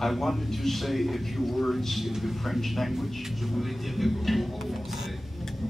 I wanted to say a few words in the French language Je voulais dire quelques mots en français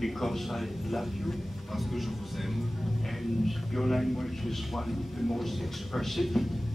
because I love you parce que je vous aime. and your language is one of the most expressive.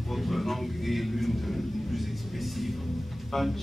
Votre langue est l'une des plus expressives. But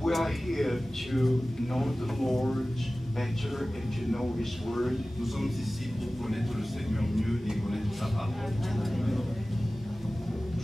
we are here to know the Lord better and to know His Word. Nous sommes ici pour connaître le Seigneur mieux et connaître sa parole.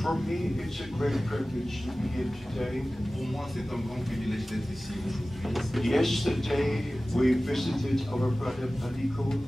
For me, it's a great privilege to be here today. Pour moi, c'est un grand privilège d'être ici aujourd'hui. Yesterday, we visited our brother Panikot,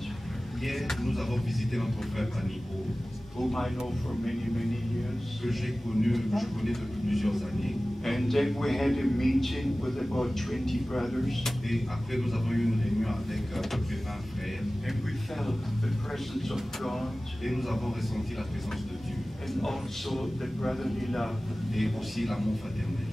Hier, nous avons visité notre frère Panico, whom I know for many, many years. que j'ai connu, que je connais depuis plusieurs années. And then we had a meeting with about 20 brothers, Et après, nous avons eu une réunion avec euh, à peu près 20 frères. and we felt the presence of God Et nous avons ressenti la présence de Dieu and also the brotherly love. et aussi l'amour fraternel.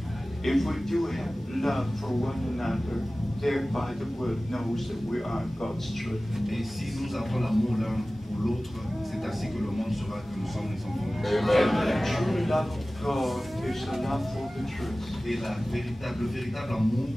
If we do have love for one another, thereby the world knows that we are God's children. Et si nous avons l'amour l'un pour l'autre, c'est ainsi que le monde saura que nous sommes les enfants de Dieu. And the true love of God is the love for the truth. Et la véritable, le véritable amour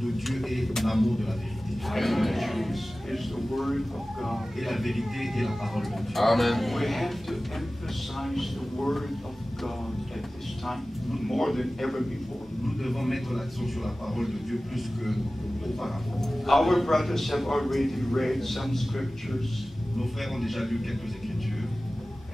de Dieu est l'amour de la vérité. And the truth is the word of God. Et la vérité est la parole de Dieu. Amen. We have to emphasize the word of God at this time more than ever before. Nous devons mettre l'accent sur la parole de Dieu plus qu'auparavant. Our brothers have already read some scriptures, Nos frères ont déjà lu quelques écritures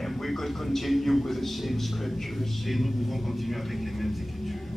and we could continue with the same scriptures. et nous pouvons continuer avec les mêmes écritures.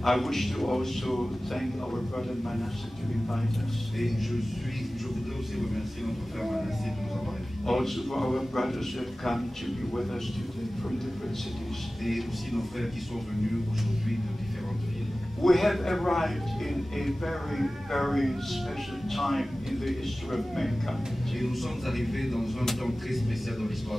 I wish to also thank our brother Manasseh to invite us. Et je suis, je voudrais aussi remercier notre frère Manassé de nous avoir invités. Also for our brothers who have come to be with us today from different cities. Et aussi nos frères qui sont venus aujourd'hui de différentes villes. We have arrived in a very, very special time in the history of mankind. Et nous sommes arrivés dans un temps très spécial dans l'histoire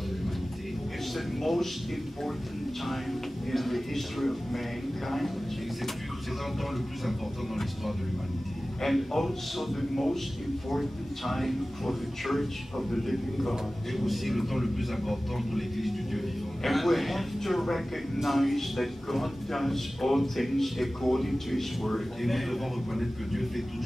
de l'humanité. It's the most important time in the history of mankind c'est c'est le plus important dans l'histoire de l'humanité. and also the most important time for the church of the living God. Et aussi le temps le plus important pour l'Église du Dieu vivant. And we have to recognize that God does all things according to His Word. Et nous devons reconnaître que Dieu fait toutes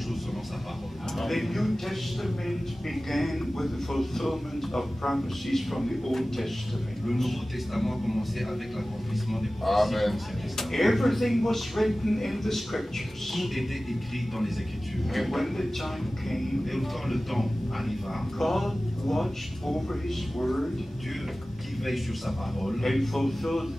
choses selon sa parole. The New Testament began with the fulfillment of prophecies from the Old Testament. Le Nouveau Testament a commencé avec l'accomplissement des prophéties Amen. de l'Ancien Testament. Everything was written in the scriptures. Tout était écrit dans les Écritures. And when the time Et came, quand le temps arriva, God watched over His Word Dieu qui veille sur sa parole. and fulfilled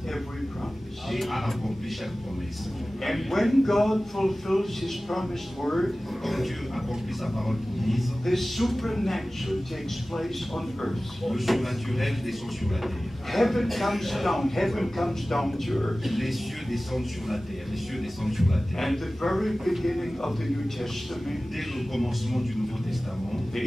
every promise. et a accompli chaque promesse. And when God fulfills His promised Word, Quand Dieu accomplit sa parole promise, the supernatural takes place on earth. le surnaturel descend sur la terre. Heaven comes down, heaven comes down to earth. Les cieux descendent sur la terre, les cieux descendent sur la terre. And the very beginning of the New Testament, Dès le commencement du Nouveau Testament, the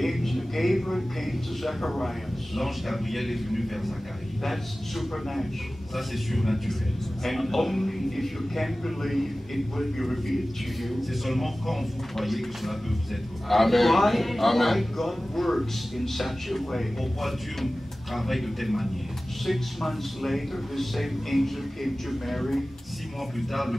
angel Gabriel came to Zacharias. l'ange Gabriel est venu vers Zacharie. That's supernatural. Ça, c'est surnaturel. And only if you can believe, it will be revealed to you. C'est seulement quand vous croyez que cela peut vous être. Amen. Why, why God works in such a way. Pourquoi Dieu travaille de telle manière Six months later, the same angel came to Mary Six mois plus tard, le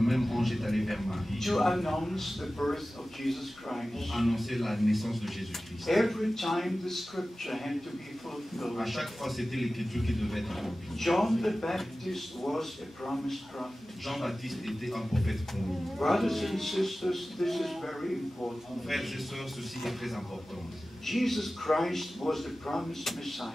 même ange est allé vers Marie to announce the birth of Jesus pour Christ. annoncer la naissance de Jésus-Christ. Every time the scripture had to be À fulfilled. chaque fois, c'était l'écriture qui devait être accomplie. John the Baptist was a promised prophet. Jean-Baptiste était un prophète promis. Brothers and sisters, this is very important. Frères et sœurs, ceci est très important. Jesus Christ was the promised Messiah.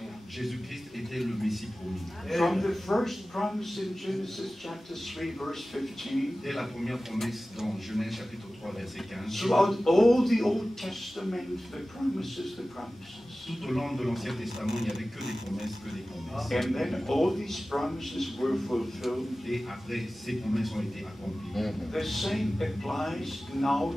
Jésus-Christ était le Messie promis. From the first promise in Genesis chapter 3, verse 15, Dès la première promesse dans Genèse chapitre 3 verset 15, throughout all the Old Testament, the promises, the promises. Tout au long de l'Ancien Testament, il n'y avait que des promesses, que des promesses. And then all these promises were fulfilled. Et après, ces promesses ont été accomplies. Mhm. The same applies now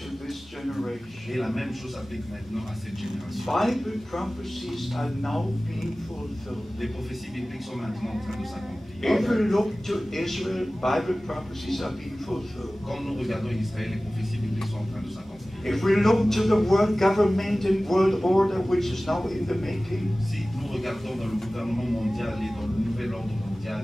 to this Et generation. la même chose s'applique maintenant à cette génération. Bible prophecies are now being fulfilled. Les prophéties bibliques sont maintenant en train de s'accomplir. If we look to Israel, Bible prophecies are being fulfilled. Quand nous regardons Israël, les prophéties bibliques sont en train de s'accomplir. If we look to the world government and world order, which is now in the making, Si nous regardons dans le gouvernement mondial et dans le nouvel ordre mondial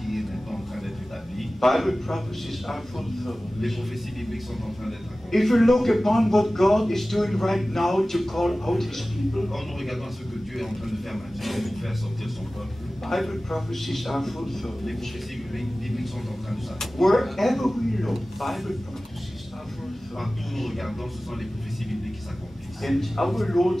qui est maintenant en train d'être établi. Bible prophecies are fulfilled. Les prophéties bibliques sont en train d'être accomplies. If you look upon what God is doing right now to call out his people, Quand nous regardons ce que Dieu est en train de faire maintenant pour faire sortir son peuple, Bible prophecies are fulfilled. les prophéties bibliques sont en train de s'accomplir. Wherever we look, Bible prophecies are fulfilled. Partout où nous regardons, ce sont les prophéties bibliques qui s'accomplissent. And our Lord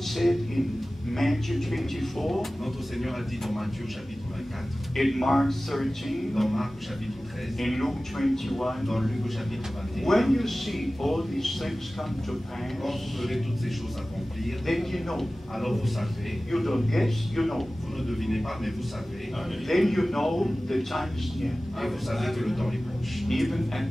said in Matthew 24, Notre Seigneur a dit dans Matthieu chapitre 24, in Mark 13, dans Marc au chapitre 13, in Luke 21, dans Luc au chapitre 21, when you see all these things come to quand pass, vous verrez toutes ces choses s'accomplir, then you know. alors vous savez, You don't guess, you know. vous ne devinez pas, mais vous savez, Then you know the time is near, et vous savez que le temps est proche, even at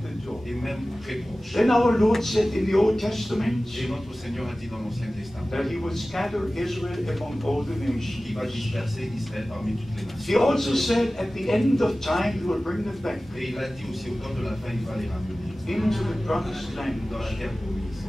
the door. et même très proche. Then our Lord said in the Old Testament Et notre Seigneur a dit dans l'Ancien Testament that he would scatter Israel among all the qu'il va nations. disperser Israël parmi toutes les He also said at the end of time he will bring them back Et il a dit aussi au temps de la fin, il va les ramener into the promised land. dans la terre promise.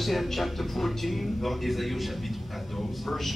Isaiah chapter 14, Dans Ésaïe chapitre 14, verse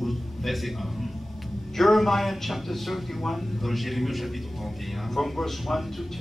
1. au verset 1. Jeremiah chapter 31, Dans Jérémie chapitre 31, from verse 1 to 10.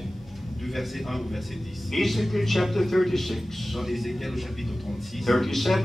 du verset 1 au verset 10. Ezekiel chapter 36, Dans Ézéchiel au chapitre 36, 37,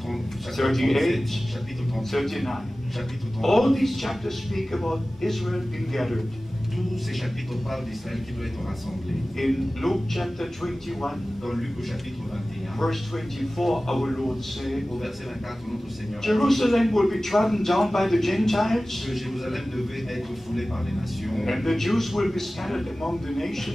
30, 38, chapitre 39. chapitre All these chapters speak about Israel being gathered. Tous ces chapitres parlent d'Israël qui doit être rassemblé. In Luke chapter 21, Dans Luc au chapitre 21, verse 24, our Lord said, au verset 24, notre Seigneur Jerusalem will be trodden down by the Gentiles, que Jérusalem devait être foulée par les nations. and the Jews will be scattered among the nations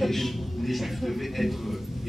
les Juifs devaient être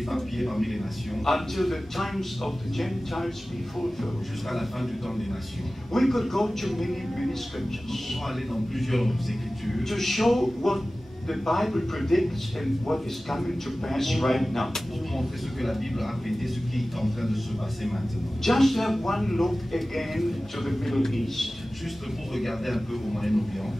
éparpillés parmi les nations until the times of the Gentiles be fulfilled. jusqu'à la fin du temps des nations. We could go to many, many Nous scriptures aller dans plusieurs écritures to show what the Bible predicts and what is coming to pass right now. montrer ce que la Bible a prédit, ce qui est en train de se passer maintenant. Just have one look again to the Middle East. Juste pour regarder un peu au Moyen-Orient,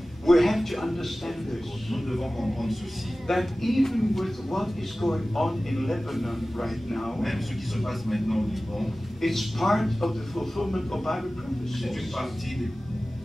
We have to understand this. nous devons comprendre ceci. that even with what is going on in Lebanon right now, Même ce qui se passe maintenant au Liban, it's part of the fulfillment of Bible c'est une partie des-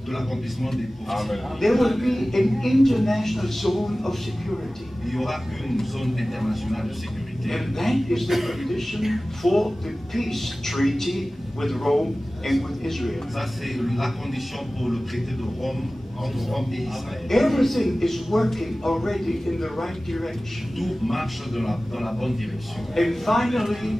de l'accomplissement des prophéties. There will be an international zone of security, Il y aura une zone internationale de sécurité. and that is the condition for the peace treaty with Rome and with Israel. Ça, c'est la condition pour le traité de Rome, entre Rome et Israël. Everything is working already in the right direction. Tout marche dans la, dans la bonne direction. And finally,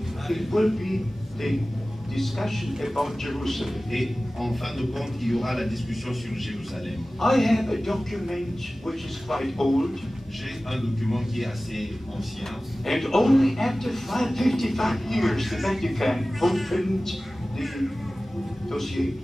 it will be the discussion about Jerusalem. Et en fin de compte, il y aura la discussion sur Jérusalem. I have a document which is quite old, J'ai un document qui est assez ancien. and only after five, 55 years the Vatican opened the dossier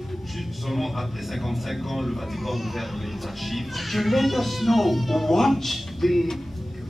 seulement après 55 ans, le Vatican a ouvert les archives to let us know what the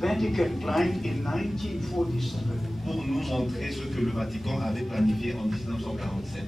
Vatican planned in 1947 pour nous montrer ce que le Vatican avait planifié en 1947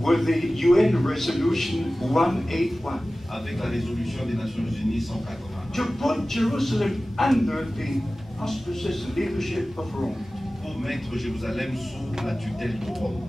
with the UN Resolution 181 avec la résolution des Nations Unies 180 to put Jerusalem under the auspices leadership of Rome. pour mettre Jérusalem sous la tutelle de Rome.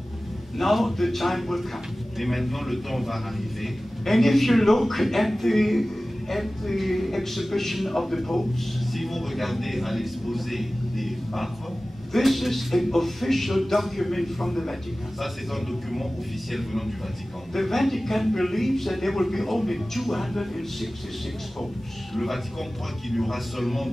Now the time will come. Et maintenant, le temps va arriver. And if you look at the at the exhibition of the popes, Si vous regardez à l'exposé des papes, this is an official document from the Vatican. ça c'est un document officiel venant du Vatican. The Vatican believes that there will be only 266 popes. Le Vatican croit qu'il y aura seulement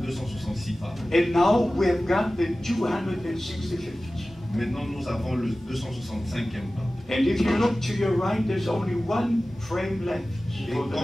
266 papes. And now we have got the 265th. Maintenant, nous avons le 265e pape. And if you look to your right, there's only one frame left Et for the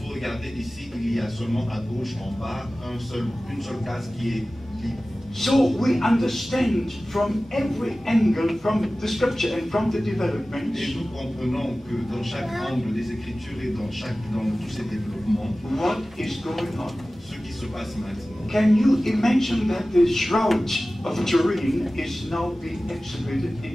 vous regardez ici, il y a seulement à gauche, en bas, un seul, une seule case qui est libre. So we understand from every angle, from the scripture and from the development. Et nous comprenons que dans chaque angle des Écritures et dans, chaque, dans tous ces développements, what is going on. ce qui se passe maintenant. Can you imagine that the shroud of Turin is now being exhibited in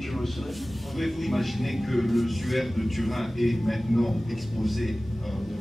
Jerusalem? Pouvez-vous imaginer que le suaire de Turin est maintenant exposé euh, devant enfants tous,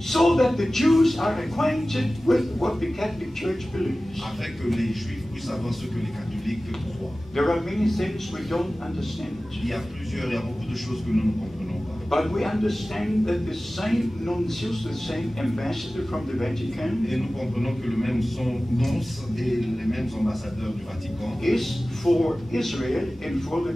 so that the Jews are acquainted with what the Catholic Church believes. afin que les Juifs puissent savoir ce que les catholiques croient. There are many things we don't understand, Il y a plusieurs, il y a beaucoup de choses que nous ne comprenons pas. but we understand that the same nuncius, the same ambassador from the Vatican, Et nous comprenons que le même son nonce et les mêmes ambassadeurs du Vatican, is for Israel and for the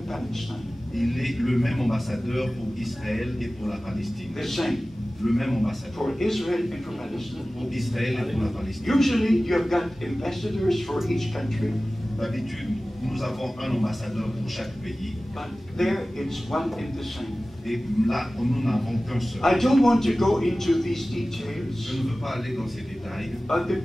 Palestine. il est le même ambassadeur pour Israël et pour la Palestine. The same Le ambassadeur for Israel and for Palestine. pour Israël et pour la Palestine. Usually, you have got ambassadors for each country, D'habitude, nous avons un ambassadeur pour chaque pays. but there it's one and the same. Et là, nous n'avons qu'un seul. I don't want to go into these Je ne veux pas aller dans ces détails. but the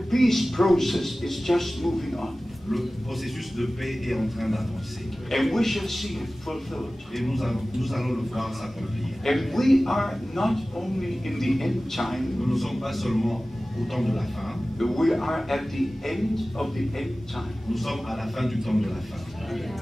peace process is just moving on, Le processus de paix est en train d'avancer. and we shall see it fulfilled. Et nous allons, nous allons le voir s'accomplir. And we are not only in the end Nous time, ne sommes pas seulement au temps de la fin, we are at the end of the end time. nous sommes à la fin du temps de la fin.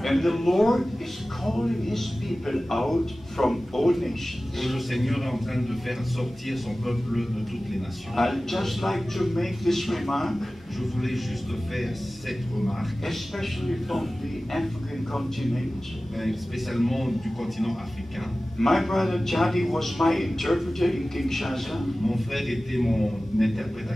And the Lord is calling his people out from all nations. Et le Seigneur est en train de faire sortir son peuple de toutes les nations. I'd just like to make this remark, Je voulais juste faire cette remarque, especially from the African continent. euh, spécialement du continent africain. My brother Jadi was my interpreter in Kinshasa Mon frère était mon interprète à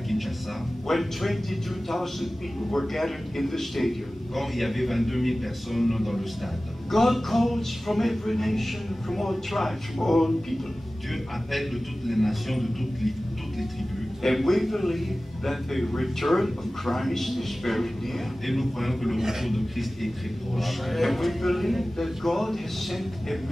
Kinshasa when 22,000 people were gathered in the stadium. Quand il y avait 22 000 personnes dans le stade. God calls from every nation, from all tribes, from all people. Dieu appelle de toutes les nations, de toutes les, toutes les tribus. And we believe that the return of Christ is very near. Et nous croyons que le retour de Christ est très proche. And we believe that God has sent a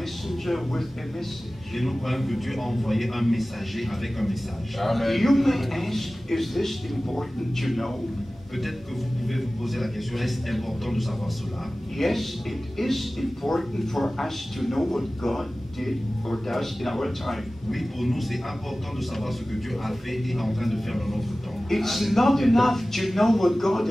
messenger with a message. Et nous croyons que Dieu a envoyé un messager avec un message. Amen. You may ask, is this important to know? Peut-être que vous pouvez vous poser la question, est-ce important de savoir cela? Yes, it is important for us to know what God did or does in our time. Oui, pour nous, c'est important de savoir ce que Dieu a fait et est en train de faire dans notre temps. It's not enough to know what God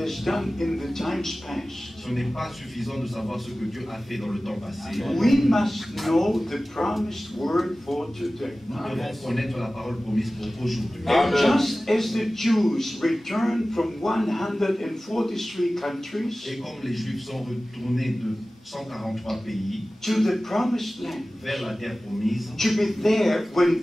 has done in the times past. Ce n'est pas suffisant de savoir ce que Dieu a fait dans le temps passé. We must know the promised word for today. Nous devons connaître la parole promise pour aujourd'hui. And just as the Jews returned from 143 countries Et comme les Juifs sont retournés de 143 pays to the promised land, vers la terre promise, to be there when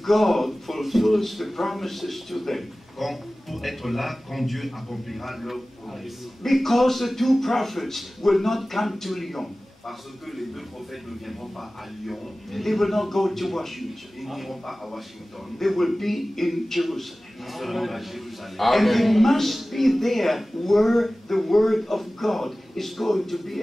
God fulfills the promises to them. quand, pour être là quand Dieu accomplira leur promesse. Because the two prophets will not come to Lyon. Parce que les deux prophètes ne viendront pas à Lyon, They will not go to Washington. ils n'iront pas à Washington, They will be in Jerusalem. Ils seront à Jérusalem. And they Amen. must be there where the word of God is going to be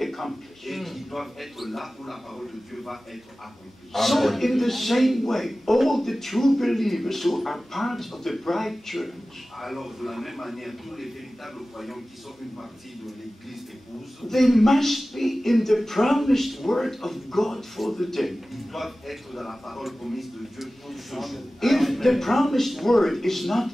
accomplished. Et ils doivent être là où la parole de Dieu va être accomplie. So, Amen. in the same way, all the true believers who are part of the bride church, Alors, de la même manière, tous les véritables croyants qui sont une partie de l'Église épouse, they must be in the promised word of God for the day. ils doivent être dans la parole promise de Dieu pour ce jour. If the promised word is not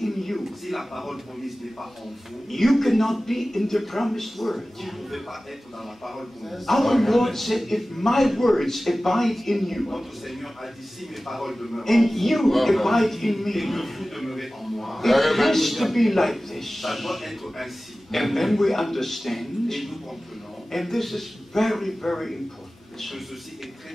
in you, Si la parole promise n'est pas en vous, you cannot be in the promised word. vous ne pouvez pas être dans la parole promise. Our Lord said, If my words abide in you, Notre Seigneur a dit, si mes paroles demeurent and vous, you abide in et me, que vous demeurez en moi, it has to be like this. ça doit être ainsi. And then we Et understand, nous comprenons and this is very, very important. Que ceci est très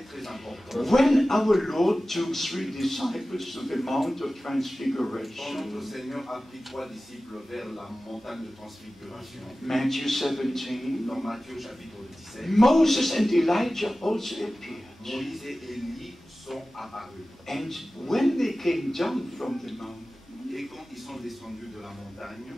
très important. When our Lord took three disciples to the Mount of Quand notre Transfiguration, Seigneur a pris trois disciples vers la montagne de transfiguration, Matthew 17, dans Matthieu chapitre 17, Moses and Elijah also appeared. Moïse et Élie sont apparus. And when they came down from the mountain, Et quand ils sont descendus de la montagne,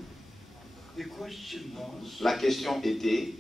the question was, La question était,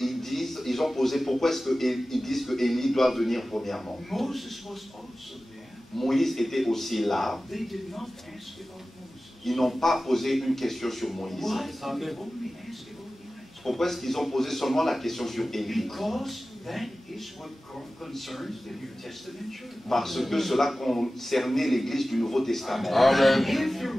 ils disent, ils ont posé pourquoi est-ce qu'ils disent que Élie doit venir premièrement. Moses was also there. Moïse était aussi là. They did not ask about Moses. Ils n'ont pas posé une question sur Moïse. Why did they only ask about Elijah? Pourquoi est-ce qu'ils ont posé seulement la question sur Élie? Because that is what con- concerns the New Testament church. Parce que cela concernait l'Église du Nouveau Testament. Amen.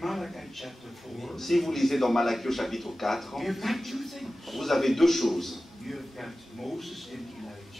If you read Malachi chapter 4, Si vous lisez dans Malachie au chapitre 4, you've got two things. vous avez deux choses.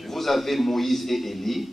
Vous avez Moïse et Élie.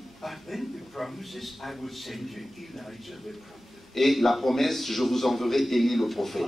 Et la promesse, je vous enverrai Élie le prophète.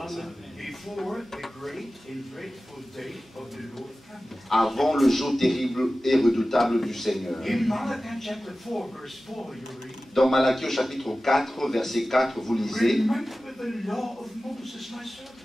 Before the great and dreadful day of the Lord comes. Avant le jour terrible et redoutable du Seigneur. In Malachi chapter 4, verse 4, you read, Dans Malachie au chapitre 4, verset 4, vous lisez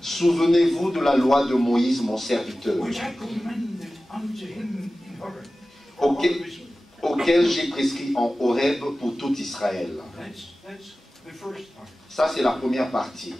Souvenez-vous de la loi de Moïse, mon serviteur, auquel j'ai prescrit en Horeb pour tout Israël. Ça, c'est la première partie.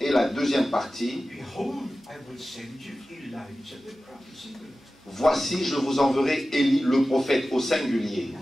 Et la deuxième partie, Behold, I will send you Elijah the prophet. singular. voici, je vous enverrai Élie le prophète au singulier.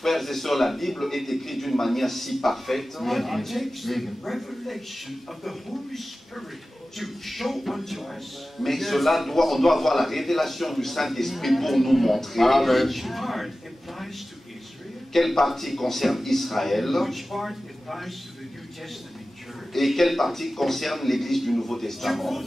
Frères et sœurs, la Bible est écrite d'une manière si parfaite Mais cela doit, on doit avoir la révélation du Saint-Esprit pour nous montrer. Israel, quelle partie concerne Israël et quelle partie concerne l'Église du Nouveau Testament?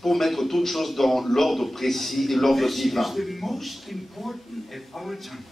Pour mettre toutes choses dans l'ordre précis et l'ordre divin.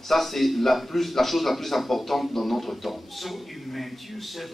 Ça, c'est la, plus- la chose la plus importante dans notre temps. So in Matthew 17,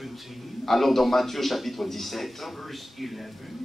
Alors, dans Matthieu chapitre 17, verse 11,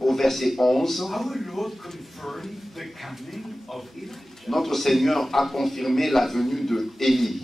au verset 11, our Lord confirmed the coming of Elijah. notre Seigneur a confirmé la venue de Élie.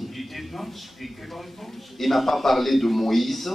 Il n'a pas parlé de Moïse.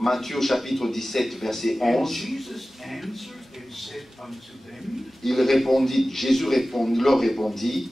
Matthew 17, verse 11. Matthieu chapitre 17, verset And 11, Jesus answered and said unto them, il répondit, Jésus répond- leur répondit.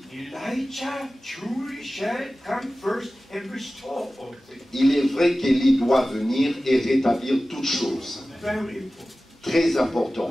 Il est vrai qu'Élie doit venir et rétablir toutes choses. Très important.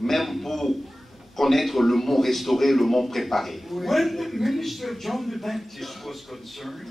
Même pour connaître le mot restauré, le mot préparé.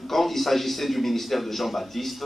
Quand il s'agissait du ministère de Jean-Baptiste,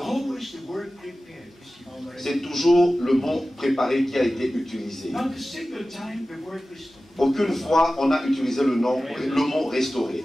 c'est toujours le mot préparé qui a été utilisé. Aucune fois on a utilisé le, nom, le mot restauré.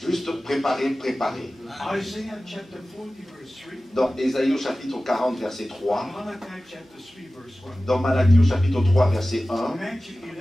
Juste préparer, préparer. Isaiah chapter 40 verse 3. Dans Ésaïe au chapitre 40, verset 3. Malachi chapter 3 verse 1. Dans Malachie au chapitre 3, verset 1. Matthew 11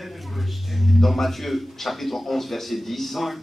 verse 10. Dans Matthieu chapitre 11, verset 10. Mark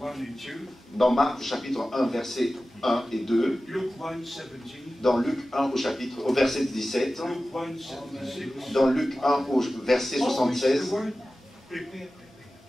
1, 1 and 2. Dans Marc au chapitre 1, verset 1 et 2. Luke 1, 17. Dans Luc 1 au chapitre au verset 17. Luke 1, 76. Dans Luc 1 au verset Always 76. the word prepare, prepare.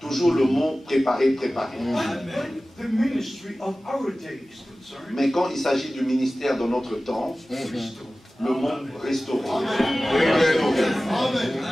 Toujours le mot préparer, préparer. But Mais quand il s'agit du ministère dans notre temps, le mot restaurer.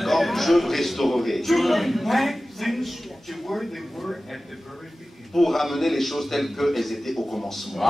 Quand je restaurerai. Pour ramener les choses telles qu'elles étaient au commencement.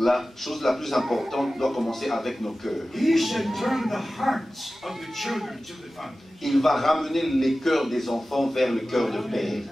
La chose la plus importante doit commencer avec nos cœurs. He shall turn the hearts of the children to the fathers, Il va ramener les cœurs des enfants vers le cœur de Père.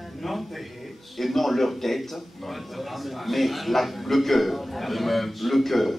Et non leur tête, mais la- le cœur. Le cœur.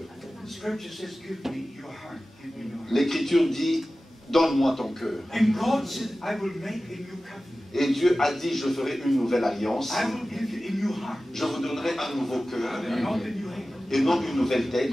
L'Écriture dit, donne-moi ton cœur. And God said, I will make a new covenant. Et Dieu a dit, je ferai une nouvelle alliance. Je vous donnerai un nouveau cœur et non une nouvelle tête.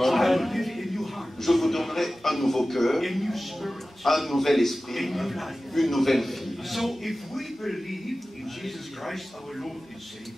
Je vous donnerai un nouveau cœur, un nouvel esprit, une nouvelle vie.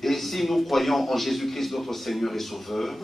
Et si nous croyons en Jésus-Christ, notre Seigneur et Sauveur,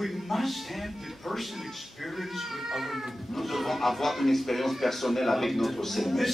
nous devons avoir une expérience personnelle avec notre Seigneur.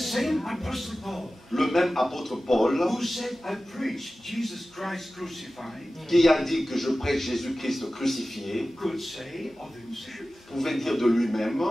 Le même apôtre Paul, qui a dit que je prêche Jésus-Christ crucifié, pouvait dire de lui-même,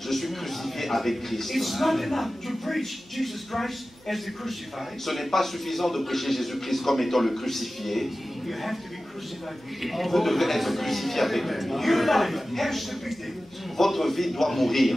je suis crucifié avec Christ. It's not enough to preach Jesus Christ as the crucified. Ce n'est pas suffisant de prêcher Jésus-Christ comme étant le crucifié. You have to be crucified with him. Vous devez être crucifié avec lui. Your life has to be dead. Votre vie doit mourir.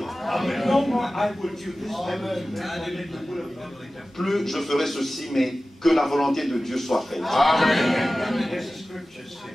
No more I will do this, I will do that, and then the will of God be done. Plus je ferai ceci, mais que la volonté de Dieu soit faite.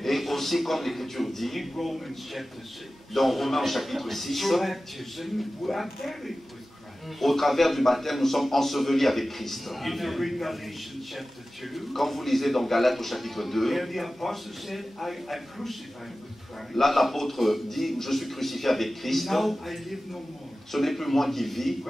Et aussi, comme l'Écriture dit, in Romans chapter 6, dans Romains chapitre 6, through baptism we are buried with Christ. Au travers du baptême, nous sommes ensevelis avec Christ. If you read Galatians chapter 2, Quand vous lisez dans Galates au chapitre 2, where the apostle said, I, I'm crucified with Christ. là l'apôtre dit, je suis crucifié avec Christ. Ce n'est plus moi qui vis.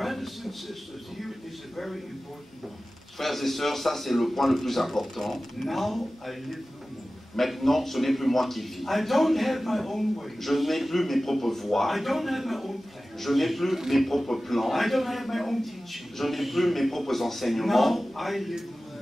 Frères et sœurs, ça c'est le point le plus important. Maintenant, ce n'est plus moi qui vis. I don't have my own way. Je n'ai plus mes propres voies. I don't have my own plans. Je n'ai plus mes propres plans. I don't have my own teaching. Je n'ai plus mes propres enseignements.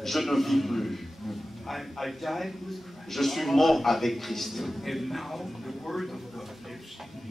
Je ne vis plus. I, I died with Christ. Je suis mort avec Christ.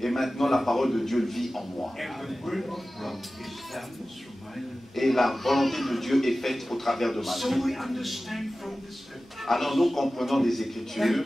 Et maintenant, la parole de Dieu vit en moi. And the word of God is done through my life. Et la volonté de Dieu est faite au travers de ma vie. we understand from the scripture Alors nous comprenons des Écritures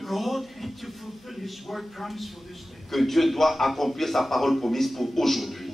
que Dieu doit accomplir sa parole promise pour aujourd'hui.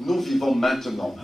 Nous vivons maintenant.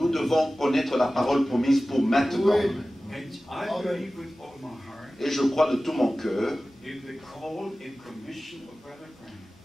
Nous devons connaître la parole promise pour maintenant. Et je crois de tout mon cœur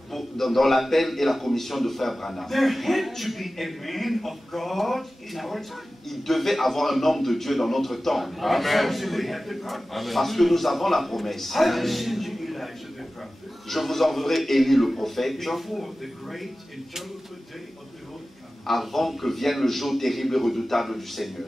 pour- dans, dans l'appel et la commission de Frère Branham. There had to be a man of God in our time. Il devait avoir un homme de Dieu dans notre temps. Because we have the promise. Parce que nous avons la promesse. I will send you Elijah the prophet? Je vous enverrai Élie le prophète before the great and terrible day of the Lord comes. avant que vienne le jour terrible et redoutable du Seigneur.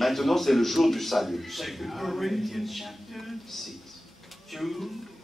Maintenant, c'est le jour du salut. Second Corinthians chapter Six. 2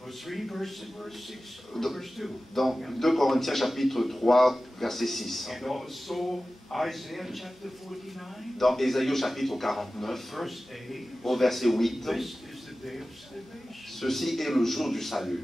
or 3 verse, verse 6 or Donc- verse 2. Dans 2 Corinthiens chapitre 3, verset 6. And also Isaiah chapter 49 Dans Ésaïe chapitre 49, verse 8. au verset 8, This is the day of salvation. ceci est le jour du salut.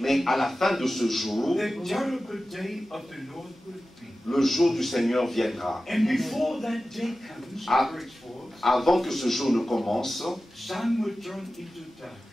Mais à la fin de ce jour, the terrible day of the Lord will be. le jour du Seigneur viendra. And before that day comes, Ah. verse 4, Avant que ce jour ne commence,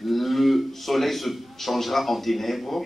le soleil se changera en ténèbres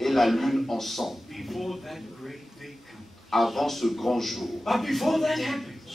et la lune en sang. Before that great day comes. Avant ce grand jour.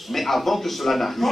Mais avant que cela n'arrive,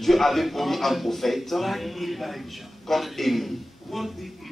Dieu avait promis un prophète comme Élie.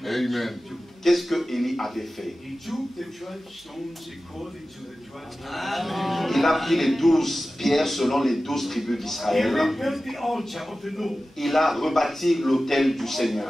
Amen. Qu'est-ce que Élie avait fait? He took the 12 stones according to the 12 Il a pris les douze pierres selon les douze tribus d'Israël. rebuilt the altar of the Lord. Il a rebâti l'autel du Seigneur.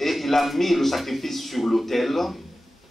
Et il a mis le sacrifice sur l'autel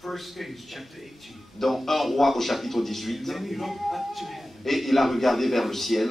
First Kings chapter 18. dans 1 roi au chapitre 18. Then he looked up to heaven. Et il a regardé vers le ciel.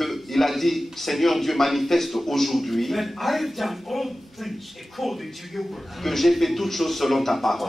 He said, Lord God, let it be manifested today. Que il a dit, Seigneur Dieu, manifeste aujourd'hui que j'ai fait toutes choses selon ta parole.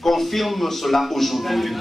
Confirme cela aujourd'hui.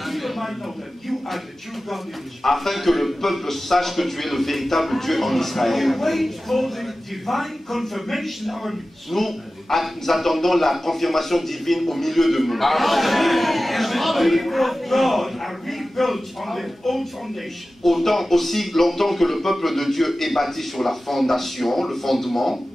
Afin que le peuple sache que tu es le véritable Dieu en We Israël. wait for the divine confirmation in our midst. Nous, attendons la confirmation divine au milieu de nous. As the people of God are rebuilt on the old foundation, Autant aussi longtemps que le peuple de Dieu est bâti sur la fondation, le fondement,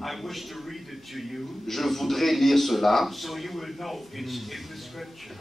je voudrais lire cela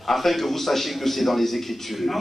afin que vous sachiez que c'est dans les Écritures.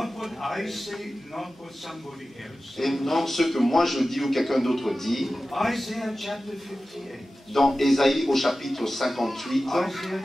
Et non ce que moi je dis ou quelqu'un d'autre dit. Isaiah chapter 58. Dans Ésaïe au chapitre 58, Isaiah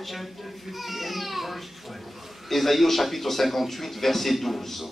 chapter 58, verse 12. Ésaïe au chapitre 58, verset 12.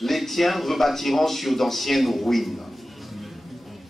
Les tiens rebâtiront sur d'anciennes ruines.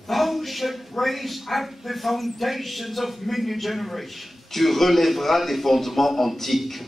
Thou shalt raise up the foundations of many generations, Tu relèveras des fondements antiques.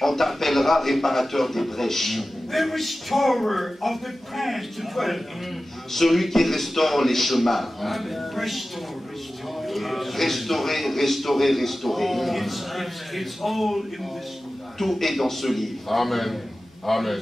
On t'appellera réparateur des brèches, the restorer of the paths to dwell in. celui qui restaure les chemins. Restaurer, restaurer, restaurer. Tout est dans ce livre. Amen. Amen.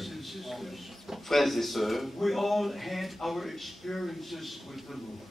Frères et sœurs,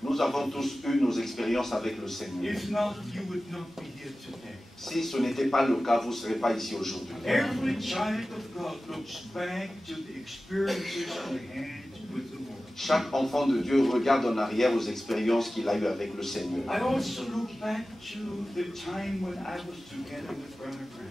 nous avons tous eu nos expériences avec le Seigneur. If not, you would not be here today. Si ce n'était pas le cas, vous ne serez pas ici aujourd'hui. Every child of God looks back to the experiences they had with the Lord. Chaque enfant de Dieu regarde en arrière aux expériences qu'il a eues avec le Seigneur.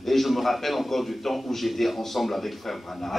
Et je me rappelle encore du temps où j'étais ensemble avec Frère Branham.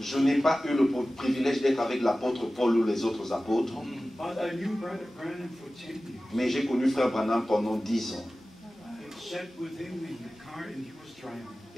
Je n'ai pas eu le privilège d'être avec l'apôtre Paul ou les autres apôtres, but I knew Brother Branham for 10 years. mais j'ai connu Frère Branham pendant dix ans.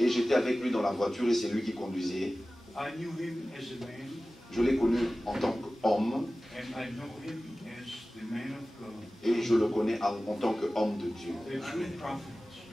Et j'étais avec lui dans la voiture et c'est lui qui conduisait. I knew him as a man, Je l'ai connu en tant qu'homme and I know him as the man of God, et je le connais en, en tant qu'homme de Dieu,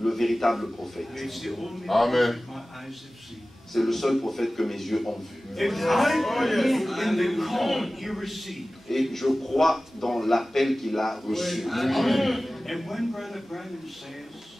le véritable prophète. Amen. C'est le seul prophète que mes yeux ont vu. Received. Et je crois dans l'appel qu'il a reçu. And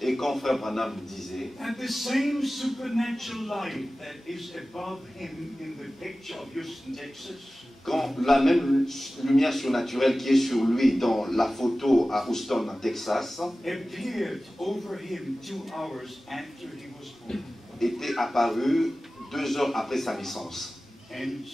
Et quand Frère Branham disait, And the same supernatural light that is above him in the picture of Houston, Texas, quand la même lumière surnaturelle qui est sur lui dans la photo à Houston, Texas, appeared over him two hours after he was born. était apparue deux heures après sa naissance. And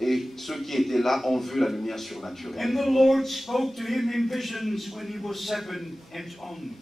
Et ceux qui étaient là ont vu la lumière surnaturelle. And the Lord spoke to him in visions when he was seven and on,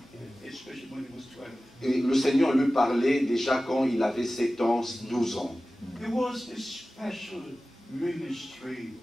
especially when he was 12. Et le Seigneur lui parlait déjà quand il avait 7 ans, 12 ans. There was a special ministry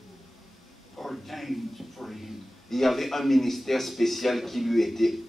ordained for him. Il y avait un ministère spécial qui lui était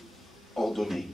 ordonné.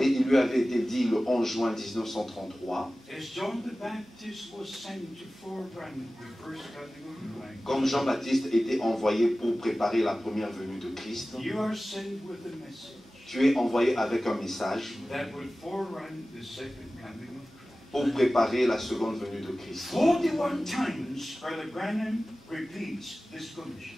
Et il lui avait été dit le 11 juin 1933, as John the Baptist was sent to forerun the first coming of Christ, comme Jean-Baptiste était envoyé pour préparer la première venue de Christ, you are sent with a message tu es envoyé avec un message that will forerun the second coming of Christ. pour préparer la seconde venue de Christ. 41 times Brother Branham repeats this commission,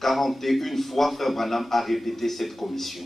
41 fois, Frère Branham a répété cette commission,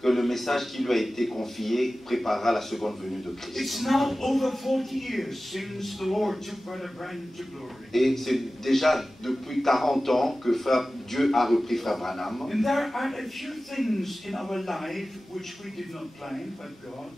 que le message qui lui a été confié préparera la seconde venue de It's Christ. now over 40 years since the Lord took Brother Branham to glory. Et c'est déjà depuis 40 ans que Frère- Dieu a repris Frère Branham. And there are a few things in our life which we did not plan, but God.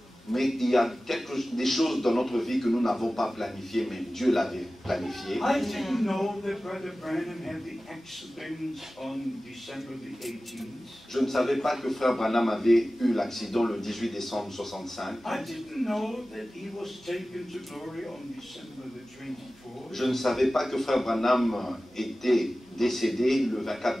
Mais il y a quelque, des choses dans notre vie que nous n'avons pas planifiées, mais Dieu l'avait planifié. I didn't know that Brother Branham had the accident on December the 18th. Je ne savais pas que Frère Branham avait eu l'accident le 18 décembre 65. I didn't know that he was taken to glory on December the 24th. Je ne savais pas que Frère Branham était décédé le 24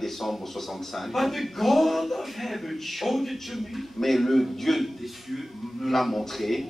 décembre 65. But the God of heaven showed it to me. Mais le Dieu des cieux me l'a montré.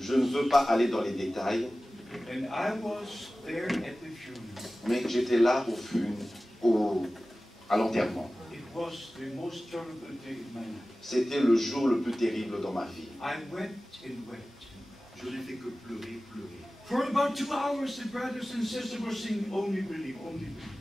Je ne veux pas aller dans les détails, And I was there at the funeral. mais j'étais là au fun, au, à l'enterrement. C'était le jour le plus terrible dans ma vie. Je n'ai fait que pleurer,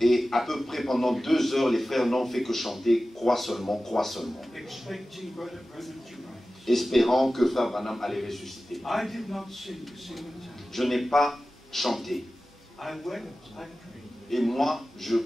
Et à peu près pendant deux heures, les frères n'ont fait que chanter Crois seulement, crois seulement, espérant que Frère Branham allait ressusciter. Je n'ai pas chanté. Et moi, je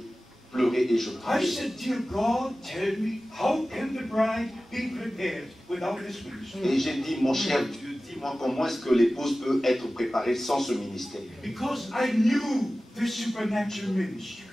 pleurais et je I priais. said, Dear God, tell me, how can the bride be prepared without this ministry? Et j'ai dit, mon cher Dieu, dis-moi comment est-ce que l'épouse peut être préparée sans ce ministère Because I knew the supernatural ministry.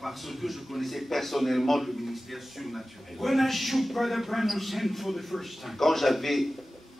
Parce que je connaissais personnellement le ministère surnaturel. When I shook Brother Branham's hand for the first time, Quand j'avais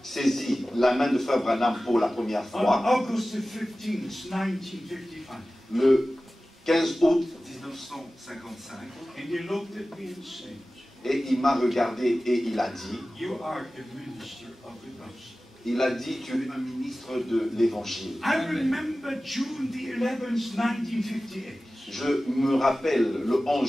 saisi la main de Frère Branham pour la première on fois, August the 15th, 1955, le 15 août 1955, and he looked at me and said, et il m'a regardé et il a dit, You are a minister of the gospel. il a dit, tu es un ministre de l'évangile. I remember June the 11th, 1958. Je me rappelle le 11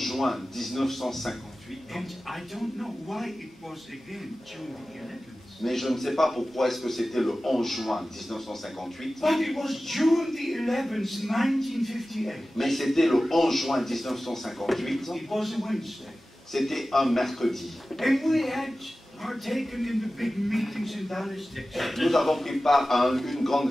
juin 1958, And I don't know why it was again June the 11th. Mais je ne sais pas pourquoi est-ce que c'était le 11 juin 1958, But it was June the 11th, 1958. mais c'était le 11 juin 1958, It was a Wednesday. c'était un mercredi. And we had partaken in the big meetings in Dallas, Texas, Nous avons pris part à un- une grande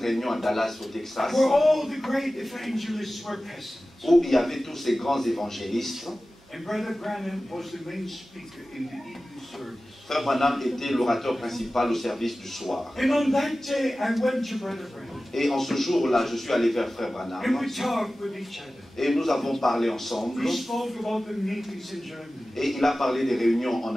réunion à Dallas, au Texas, where all the great evangelists were present. où il y avait tous ces grands évangélistes. And Brother Branham was the main speaker in the evening service. Frère Branham était l'orateur principal au service du soir. And on that day, I went to Brother Branham, Et en ce jour-là, je suis allé vers Frère and Branham we talked with each other. et nous avons parlé ensemble. We spoke about the meetings in Germany, Et il a parlé des réunions en and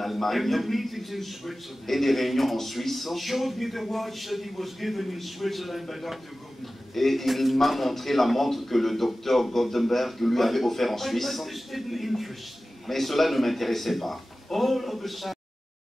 Allemagne the meetings in Switzerland. et des réunions en Suisse. Et il m'a montré la montre que le docteur Goldenberg lui avait offert en Suisse. Mais cela ne m'intéressait pas. All of a sudden,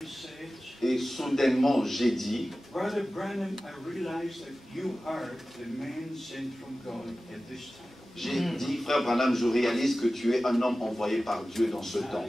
he said, Et soudainement, j'ai dit, Brother Branham, I realize that you are the man sent from God at this time. j'ai dit, frère Branham, je réalise que tu es un homme envoyé par Dieu dans ce temps.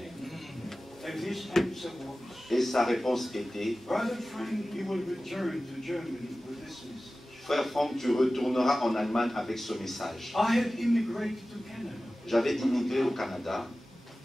And his answer was, Et sa réponse était, Brother Frank, you will return to Germany with this message. frère Franck, tu retourneras en Allemagne avec ce message. I had immigrated to Canada. J'avais immigré au Canada.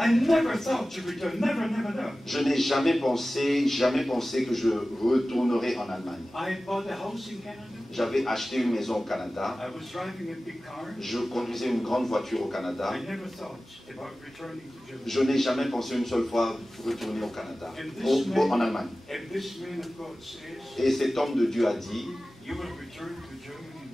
I never thought to return, never, never, never. Je n'ai jamais pensé, jamais pensé que je retournerais en Allemagne. I had bought a house in Canada. J'avais acheté une maison au Canada. I was driving a big car. Je conduisais une grande voiture au Canada. I never thought about returning to Germany. Je n'ai jamais pensé une seule fois retourner au Canada, au- en Allemagne. And this man of God says, Et cet homme de Dieu a dit you will return to Germany with this message.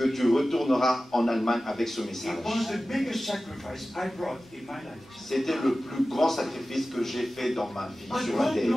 Que tu retourneras en Allemagne avec ce message. C'était le plus grand sacrifice que j'ai fait dans ma vie But sur la terre.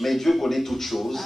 Mais Dieu connaît toutes choses.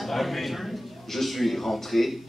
Je suis rentré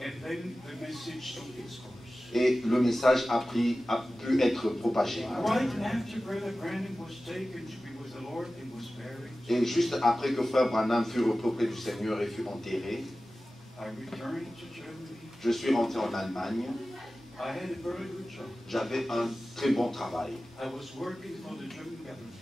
et le message a, pris, a pu être propagé. Et juste après que frère Branham fut repris du Seigneur et fut enterré, I returned to Germany. Je suis rentré en Allemagne. J'avais un très bon travail.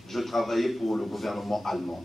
Je travaillais pour le gouvernement allemand.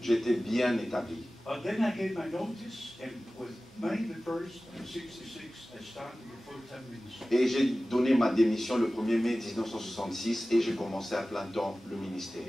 J'étais bien établi. But then I gave my notice, and with May the 1st of 66, I started a full-time ministry. Et j'ai donné ma démission le 1er mai 1966 et j'ai commencé à plein temps le ministère.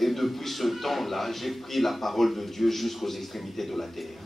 Et depuis ce temps-là, j'ai pris la parole de Dieu jusqu'aux extrémités de la terre.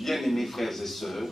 Bien-aimés frères et sœurs,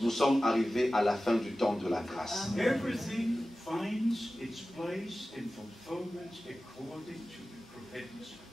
nous sommes arrivés à la fin du temps de la grâce.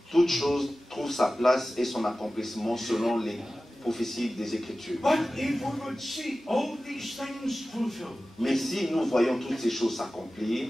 Toute chose trouve sa place et son accomplissement selon les prophéties des Écritures. But if we would see all these things fulfilled Mais si nous voyons toutes ces choses s'accomplir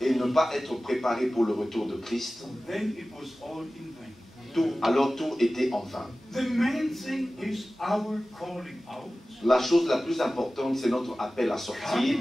et ne pas être préparés pour le retour de Christ, then it was all in vain. tout, alors tout était en vain. The main thing is our calling out, La chose la plus importante, c'est notre appel à sortir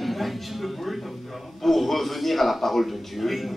pour revenir à la parole de Dieu,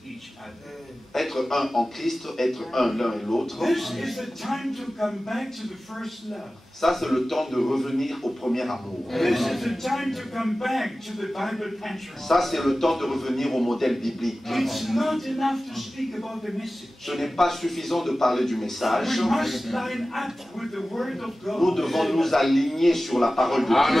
être un en Christ, être un l'un et l'autre. This is the time to come back to the first love. Ça, c'est le temps de revenir au premier amour. This is the time to come back to the Bible pattern. Ça, c'est le temps de revenir au modèle biblique. It's not enough to speak about the message. Ce n'est pas suffisant de parler du message. We must line up with the Word of Nous God. devons nous aligner sur la parole de Dieu.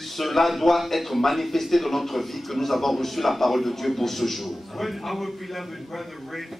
Cela doit être manifesté dans notre vie que nous avons reçu la parole de Dieu pour ce jour.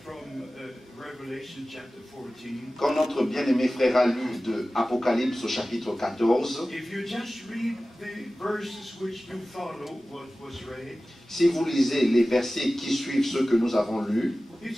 From uh, Revelation chapter 14, Quand notre bien-aimé frère a lu de Apocalypse au chapitre 14, if you just read the verses which you follow what was read, si vous lisez les versets qui suivent ceux que nous avons lus, it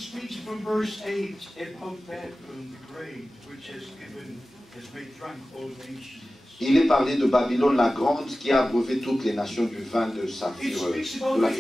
speaks from verse 8 about Babylon the Great, which has given, has made drunk all nations. il est parlé de Babylone la grande qui a abreuvé toutes les nations du vin de sa fureur. de la.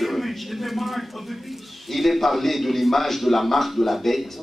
Il est parlé de l'image de la marque de la bête.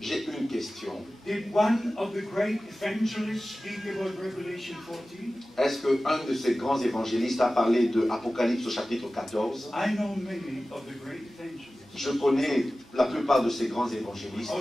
J'ai une question. Did one of the great evangelists speak about Revelation 14? Est-ce qu'un de ces grands évangélistes a parlé de Apocalypse au chapitre 14 I know many of the great evangelists. Je connais la plupart de ces grands évangélistes.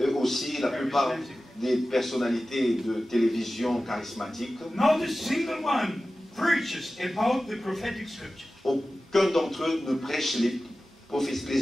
Eux aussi, la plupart des personnalités de télévision charismatiques. Not a single one preaches about the prophetic scripture. Au- qu'un d'entre eux ne prêche les,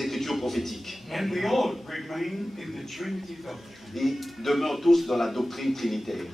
écritures prophétiques. And they all remain in the Trinity doctrine. Ils demeurent tous dans la doctrine trinitaire.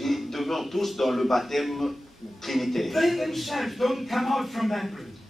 Ils demeurent tous dans le baptême trinitaire.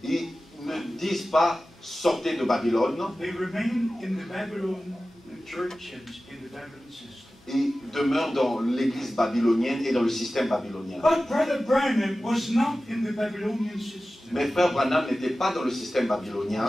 Ils ne disent pas sortez de Babylone, They remain in the Babylon church and in the Babylon system. ils demeurent dans l'église babylonienne et dans le système babylonien. Mais frère Branham n'était pas dans le système babylonien.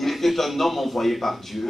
Il était un homme envoyé par Dieu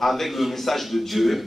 avec le message de Dieu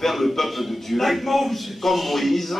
vers le peuple de Dieu, comme Moïse.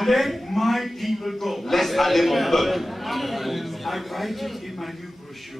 Laisse aller mon peuple.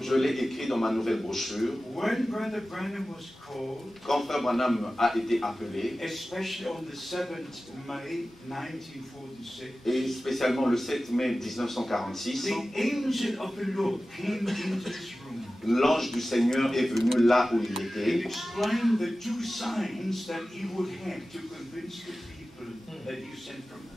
Je l'ai écrit dans ma nouvelle brochure. When Brother Branham was called, Quand frère Branham a été appelé, especially on the 7th May 1946, et spécialement le 7 mai 1946, the angel of the Lord came into this room l'ange du Seigneur est venu là où il and était explained the two signs that he would have to convince the people that you sent from.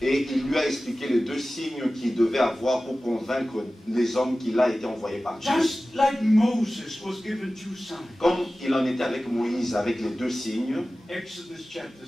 Et il lui a expliqué les deux signes qu'il devait avoir pour convaincre les hommes qu'il a été envoyé par Dieu. Just like Moses was given two signs. Comme il en était avec Moïse avec les deux signes, Exodus chapter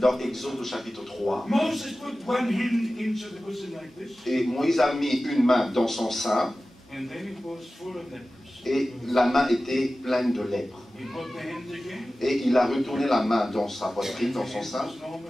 3. dans Exode chapitre 3, Moses put one hand into the bosom like this, et Moïse a mis une main dans son sein, and then it was full of lepers. et la main était pleine de lèpre. He put the hand again. Et il a retourné la main dans sa poitrine, dans son sein,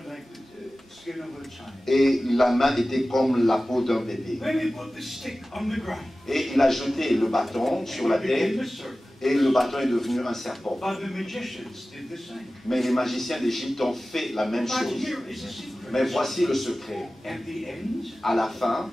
like et la main était comme la peau d'un bébé. Et il a jeté le bâton sur la terre, et le bâton est devenu un serpent. Mais les magiciens d'Égypte ont fait la même chose. Mais voici le secret. À la fin,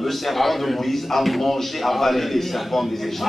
le serpent de Moïse a mangé, avalé les serpents des Égyptiens.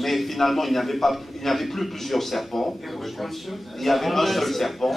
Mais finalement, il n'y avait, pas, il n'y avait plus plusieurs serpents. Il y avait un seul serpent.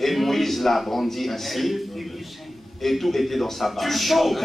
Et Moïse l'a brandi and ainsi. Et tout était dans sa victory.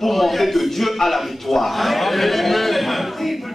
Pour montrer que Dieu a la victoire. People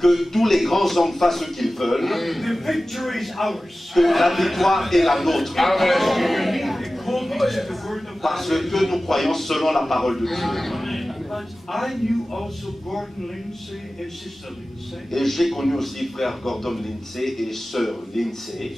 Que tous les grands hommes fassent ce qu'ils veulent. Que la victoire est la nôtre. Of Parce que nous croyons selon la parole de Dieu. But I knew also Gordon Lindsay and Sister Lindsay. Et j'ai connu aussi frère Gordon Lindsay et sœur Lindsay.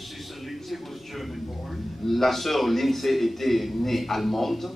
La sœur Lindsay était née allemande.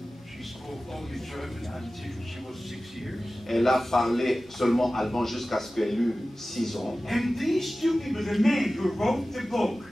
Elle a parlé seulement allemand jusqu'à ce qu'elle eut 6 ans. And these two people, the man who wrote the book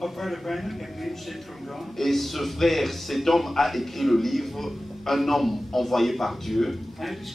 of Brother Branham and men sent from God, Et ce frère, cet homme a écrit le livre Un homme envoyé par Dieu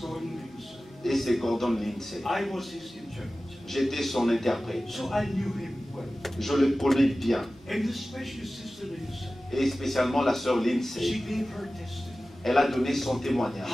Gordon Lindsay. et c'est Gordon Lindsay. I was his interpreter. J'étais son interprète. So I knew him well. Je le connais bien. And especially Sister Lindsay. Et spécialement la sœur She Lindsay. gave her testimony. Elle a donné son témoignage.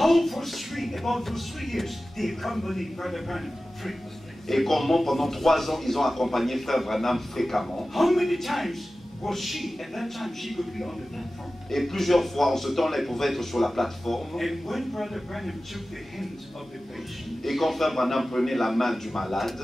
Et comment pendant trois ans, ils ont accompagné frère Branham fréquemment. How many times was she, at that time, she could be on the platform? Et plusieurs fois, en ce temps-là, elle pouvait être sur la plateforme. And when Brother Branham took the hand of the patient, Et quand frère Branham prenait la main du malade,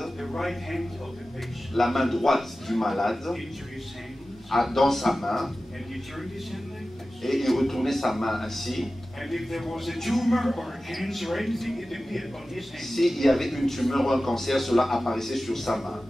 la main droite du malade, dans sa main, et il retournait sa main ainsi. S'il y avait une tumeur ou un cancer, cela apparaissait sur sa main.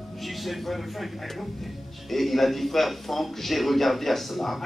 Et il a dit, frère Franck, j'ai regardé à cela.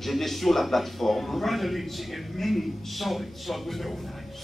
J'étais sur la plateforme.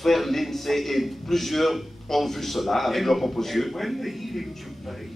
Frère Lindsay et plusieurs ont vu cela avec leurs propres yeux.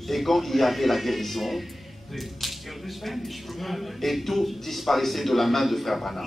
Et quand il y avait la guérison, et tout disparaissait de la main de frère Branham.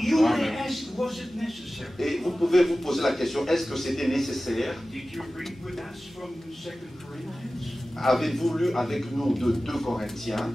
Et vous pouvez vous poser la question, est-ce que c'était nécessaire? Did you read with us from 2 Corinthians? Avez-vous lu avec nous de 2 Corinthiens?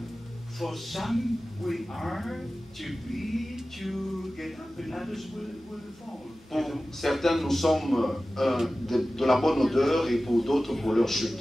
Pour certains, nous sommes euh, de, de la bonne odeur et pour d'autres, pour leur chute.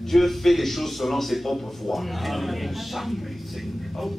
Dieu fait les choses selon ses propres voies. Oh,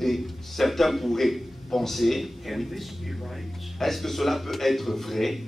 Et certains pourraient penser, est-ce que cela peut être vrai?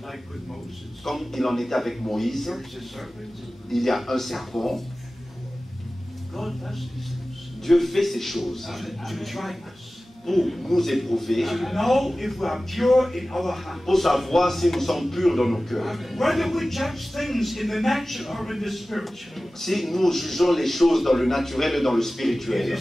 Comme il en était avec Moïse, il y a un serpent, Dieu fait ces choses pour nous éprouver, pour savoir si nous sommes purs dans nos cœurs. Si nous jugeons les choses dans le naturel et dans le it spirituel,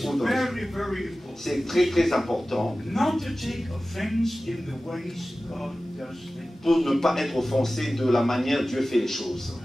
c'est très très important. Pour ne pas être offensé de la manière Dieu fait les choses.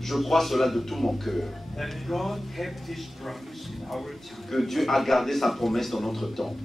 Je crois cela de tout mon cœur, que Dieu a gardé sa promesse dans notre temps.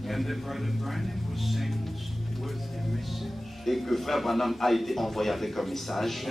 Et que Frère Branham a été envoyé avec un message.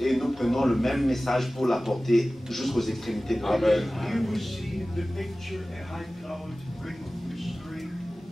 Et nous prenons le même message pour l'apporter jusqu'aux extrémités de la terre.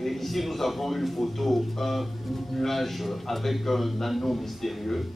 Et ici nous avons une photo, un nuage avec un anneau mystérieux.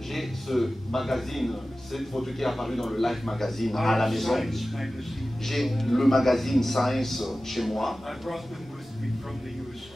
J'ai ce magazine, cette photo qui est apparue dans le Life Magazine à la have maison. J'ai le magazine Science chez moi.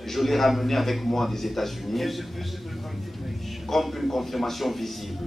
Je l'ai ramené avec moi des États-Unis comme une confirmation visible.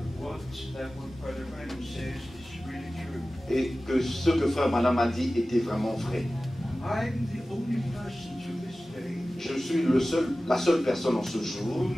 True. Et que ce que Frère Branham a dit était vraiment vrai. Je suis le seul, la seule personne en ce jour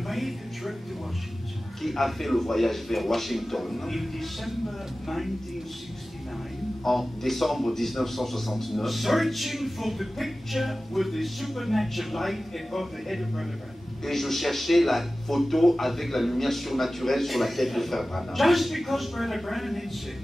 qui a fait le voyage vers Washington in December 1969, en décembre 1969 searching for the picture with the supernatural light above the head of Brother Branham. et je cherchais la photo avec la lumière surnaturelle sur la tête de Frère Branham. Just because Brother Branham had said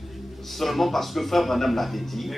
Seulement parce que Frère Branham l'avait dit,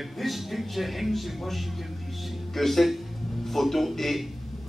que cette photo est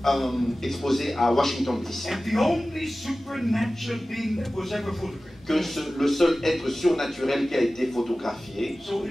euh, exposée à Washington DC. And the only supernatural being that was ever photographed. Que ce- le seul être surnaturel qui a été photographié, So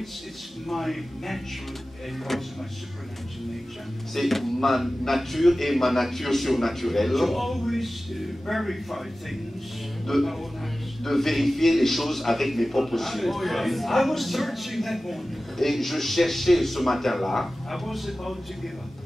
c'est ma nature et ma nature surnaturelle to always uh, verify things De- with my own eyes. De vérifier les choses avec mes propres yeux. I was searching that morning. Et je cherchais ce matin-là,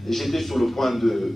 et j'étais sur le point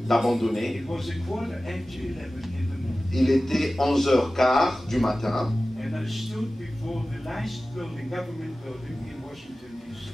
d'abandonner. It was a quarter after 11 in the morning. Il était 11h15 du matin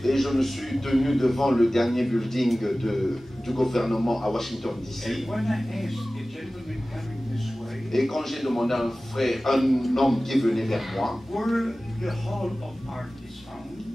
et je me suis tenu devant le dernier building de- du gouvernement à Washington DC. Et quand j'ai demandé à un frère, un homme qui venait vers moi,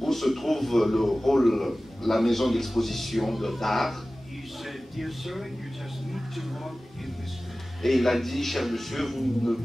où se trouve le rôle, la maison d'exposition de d'art, he said, Dear sir, you just need to walk in this way. et il a dit, cher monsieur, vous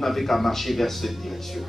n'avez qu'à marcher vers cette direction.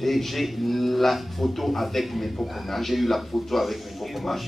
Et j'ai la photo avec mes propres mains, j'ai eu la photo avec mes propres mains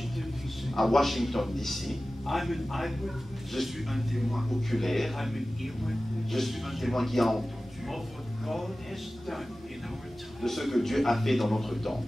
à Washington DC. Je suis un témoin oculaire, je suis un témoin qui a entendu de ce que Dieu a fait dans notre temps.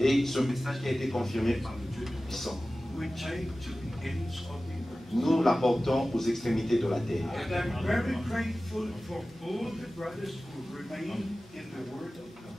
Et ce message qui a été confirmé par le Dieu Tout-Puissant, nous l'apportons aux extrémités de la terre.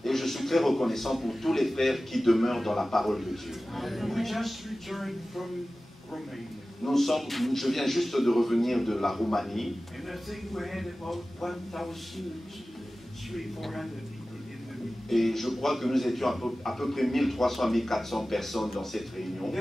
Et je suis très reconnaissant pour tous les frères qui demeurent dans la parole de Dieu. Nous sommes, je viens juste de revenir de la Roumanie and I think we had about 1,300, 400 people in the meeting. et je crois que nous étions à peu, à peu près 1300-1400 personnes dans cette réunion.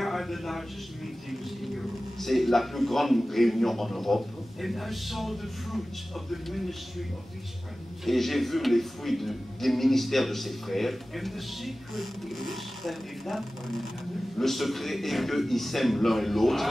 C'est la plus grande réunion en Europe And I saw the fruits of the ministry of these brothers. et j'ai vu les fruits de- des ministères de ces frères. And the secret is that they love one another, Le secret est qu'ils s'aiment l'un et l'autre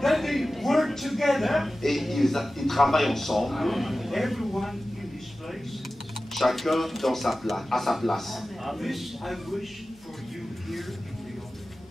that they work together, et ils, travaillent ensemble, everyone in his place. chacun dans sa place, à sa place.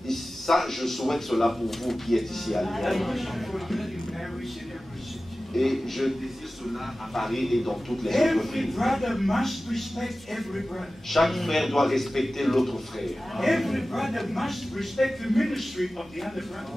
Et ça, je souhaite cela pour vous qui êtes ici à Lyon. Et je désire cela à Paris et dans toutes les autres villes. Chaque frère doit respecter l'autre frère.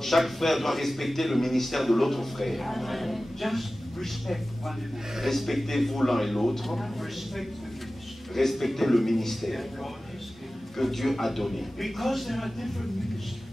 Chaque frère doit respecter le ministère de l'autre frère. Respectez-vous l'un et l'autre. Respectez le ministère que Dieu a donné.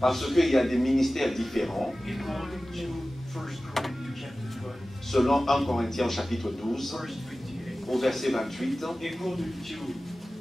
Parce qu'il y a des ministères différents. According to 1 Corinthians chapter 12, Selon 1 Corinthiens chapitre 12, verse 28. au verset 28, According to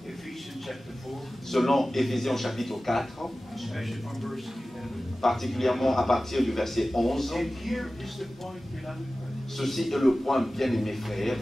Ephesians chapter 4, selon Éphésiens chapitre 4, especially from verse 11. particulièrement à partir du verset 11. And here is the point, beloved brothers. Ceci est le point, bien-aimés frères,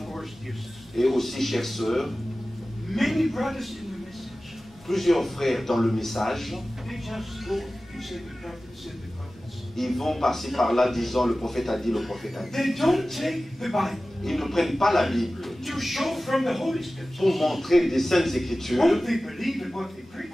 et aussi chères sœurs, plusieurs frères dans le message, ils vont par-ci par-là disant le prophète a dit, le prophète a dit. They don't take the Bible Ils ne prennent pas la Bible pour montrer des saintes écritures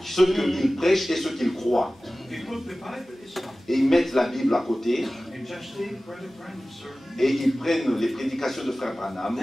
ce qu'ils prêchent et ce qu'ils croient. Et ils mettent la Bible à côté et ils prennent les prédications de frère Branham.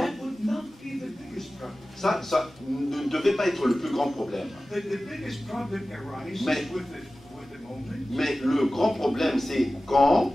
Ça, ça ne devait pas être le plus grand problème. Mais- Mais le grand problème, c'est quand,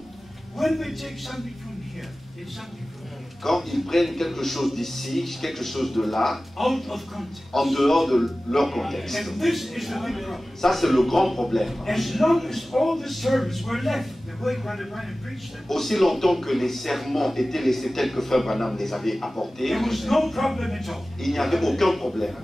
quand ils prennent quelque chose d'ici, quelque chose de là, out of context. en dehors de leur contexte. And this is the big problem. Ça, c'est le grand problème. As long as all the sermons were left the way Brother Branham preached them, Aussi longtemps que les sermons étaient laissés tels que frère Branham les avait apportés, there was no problem at all. il n'y avait aucun problème.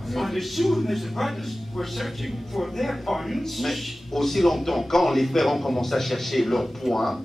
Mais aussi longtemps, quand les frères ont commencé à chercher leurs points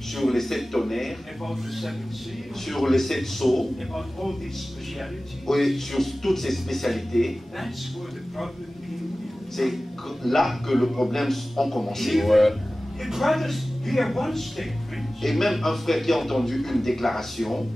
sur les sept tonnerres, about the seven seals, sur les sept sceaux, about all these specialities, et sur toutes ces spécialités, c'est là que le problème a commencé. Et même un frère qui a entendu une déclaration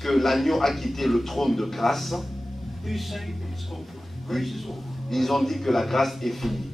que l'agneau a quitté le trône de grâce, they say it's over. Grace is over. ils ont dit que la grâce est finie.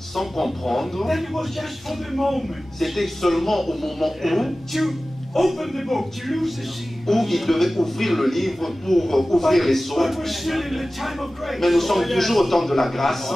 Sans comprendre, that it was just for the moment. c'était seulement au moment où, To open the book, to lose the seal. où ils devaient ouvrir le livre pour euh, ouvrir les sceaux. Mais nous sommes toujours au temps de la grâce.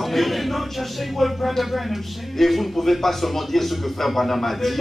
Et vous ne pouvez pas seulement dire ce que frère Branham a dit,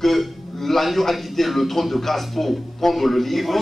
que l'agneau a quitté le trône de grâce pour prendre le livre.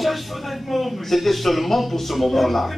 C'était seulement pour ce moment-là.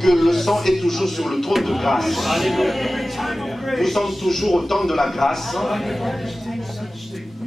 Que le sang est toujours sur le trône de grâce. Nous sommes toujours au temps de la grâce.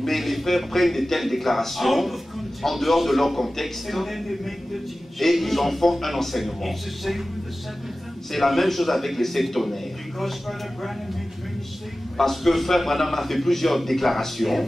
Mais les frères prennent de telles déclarations en dehors de leur contexte et ils en font un enseignement. C'est la même chose avec les sept tonnerres. Parce que frère Branham a fait plusieurs déclarations.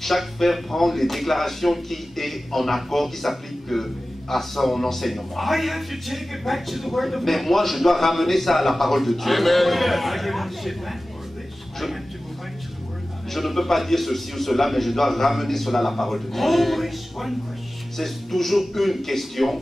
Chaque frère prend les déclarations qui est en accord, qui s'appliquent euh, à son enseignement. I have to take it back to the Word of Mais God. moi, je dois ramener ça à la parole de Dieu. I cannot say that or this. I Je- have to go back to the Word of Je God. ne peux pas dire ceci ou cela, mais je dois ramener cela à la parole de Dieu. Always one question. C'est toujours une question.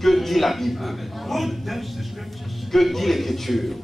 Que dit la Bible Que dit l'Écriture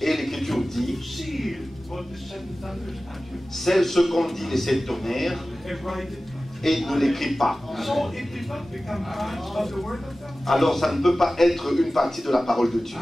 Et l'Écriture dit, celle ce qu'ont dit les sept tonnerres et ne l'écrit pas. Alors ça ne peut pas être une partie de la parole de Dieu.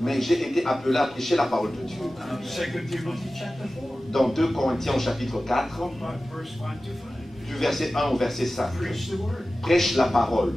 Mais j'ai été appelé à prêcher la parole de Dieu. Second Timothy chapter 4, Dans 2 Corinthiens chapitre 4, from verse 1 to 5. du verset 1 au verset 5. Preach the Word. Prêche la parole.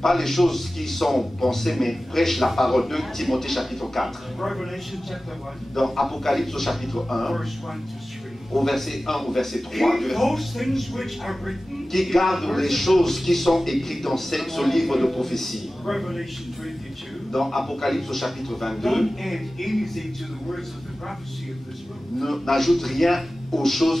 Pas les choses qui sont pensées, mais prêche la parole. 2 Timothée chapitre 4. Revelation chapter 1, Dans Apocalypse au chapitre 1, verse 1 to 3. au verset 1 au verset 3, du Keep verset- those things which are written. qui garde les choses qui sont écrites dans ce livre de prophétie. Revelation 22. Dans Apocalypse au chapitre 22, Don't add anything to the words of the prophecy of this book, ne- n'ajoute rien aux choses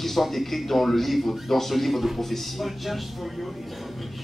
qui sont écrites dans, le livre, dans ce livre de prophétie.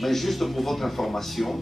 Mais juste pour votre information,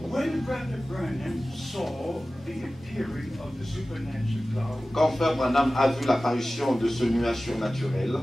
quand Frère Branham a vu l'apparition de ce nuage surnaturel,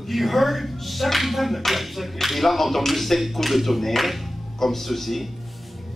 il a entendu sept coups de tonnerre, comme ceci,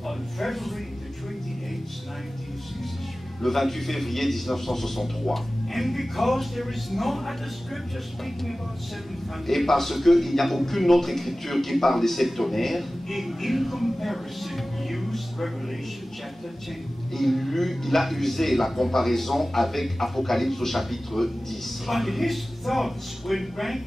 on February the 28th, 1963. le 28 février 1963. And because there is no other scripture speaking about seven Et parce qu'il n'y a aucune autre écriture qui parle des sept tonnerres, he in comparison used Revelation chapter 10. il, a usé la comparaison avec Apocalypse au chapitre 10. But his thoughts went back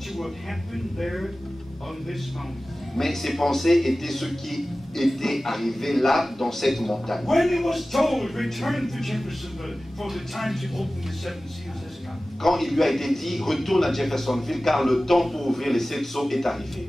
to what happened there on this mountain. Mais ses pensées étaient ce qui était arrivé là, dans cette montagne. When he was told, return to Jeffersonville for the time to open the seven seals has come. Quand il lui a été dit, retourne à Jeffersonville car le temps pour ouvrir les sept sceaux est arrivé.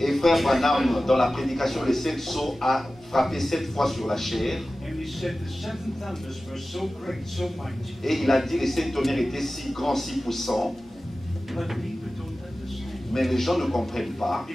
Et frère Branham, dans la prédication, les sept sceaux, a frappé sept fois sur la chair. Et il a dit les sept tonnerres étaient si grands, si puissants, But people don't understand. Mais les gens ne comprennent pas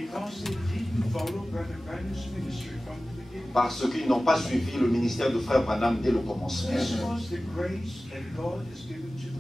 parce qu'ils n'ont pas suivi le ministère de frère Branham dès le commencement.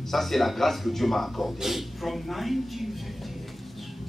Ça, c'est la grâce que Dieu m'a accordée. From 1958,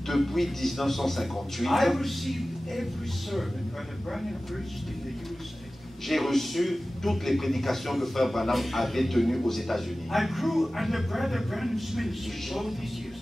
Depuis 1958, I received every sermon Brother Branham preached in the USA. j'ai reçu toutes les prédications que frère Branham avait tenues aux États-Unis.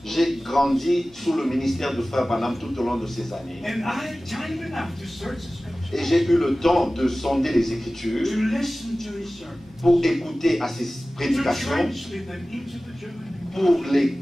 J'ai grandi sous le ministère de frère Branham tout au long de ces années. And I had time enough to search the scripture, Et j'ai eu le temps de sonder les Écritures to listen to his sermon, pour écouter à to prédications, translate them into the German pour les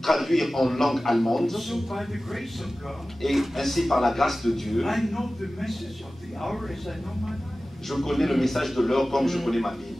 traduire en langue allemande. So by the grace of God, Et ainsi, par la grâce de Dieu, I know the message of the hour as I know my Bible. je connais le message de l'heure comme je connais ma Bible.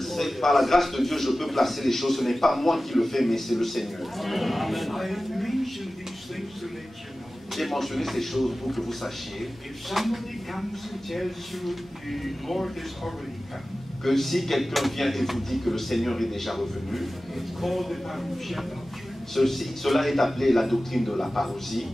C'est par la grâce de Dieu, je peux placer les choses. Ce n'est pas moi qui le fais, mais c'est le Seigneur. J'ai mentionné ces choses pour que vous sachiez que si quelqu'un vient et vous dit que le Seigneur est déjà revenu, ceci, cela est appelé la doctrine de la parousie,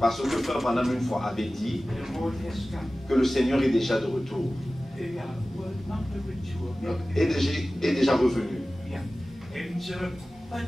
parce que Frère Branham une fois avait dit que le Seigneur est déjà de retour, est déjà, est déjà revenu. Uh.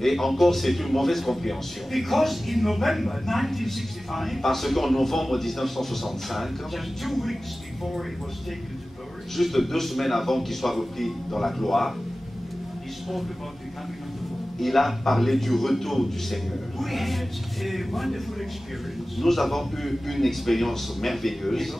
Et encore, c'est une mauvaise compréhension. Because in November 1965, Parce qu'en novembre 1965, just two weeks before he was taken to glory, juste deux semaines avant qu'il soit repris dans la gloire, il a parlé du retour du Seigneur. Nous avons eu une expérience merveilleuse uh,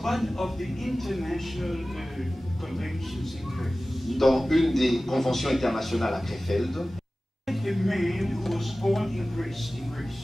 dans une des conventions internationales à Krefeld.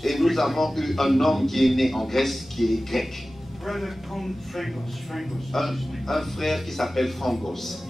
Et nous avons eu un homme qui est né en Grèce, qui est grec. Un, un frère qui s'appelle Frangos.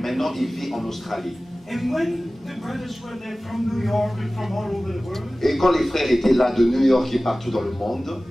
Maintenant, il vit en Australie. And when the brothers were there from New York and from all over the world, Et quand les frères étaient là de New York et partout dans le monde,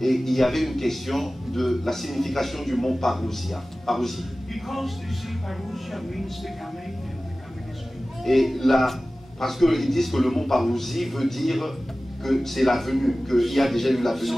et il y avait une question de la signification du mot parousia. Parousie. Et là, parce qu'ils disent que le mot parousie veut dire que c'est la venue, qu'il y a déjà eu la venue.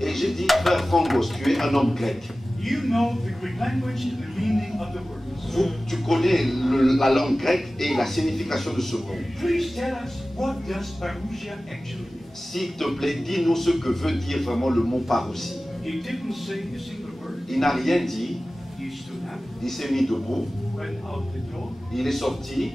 Et j'ai dit, frère Frangos, tu es un homme grec. You know the Greek language and the meaning of the words. Vous- tu connais le- la langue grecque et la signification de ce mot. Please tell us, what does parousia actually mean? S'il te plaît, dis-nous ce que veut dire vraiment le mot parousie. He didn't say a single word. Il n'a rien dit, He stood up, il s'est mis debout, went out the door, il est sorti,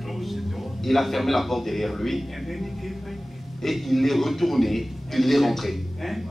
closed the door, il a fermé la porte derrière lui and then he came back in. et il est retourné, il est rentré.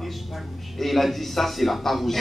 Is. Et il a dit ça, c'est la parousie.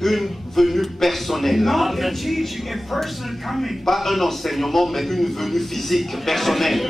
Une venue personnelle. Pas un enseignement, mais une venue physique, personnelle.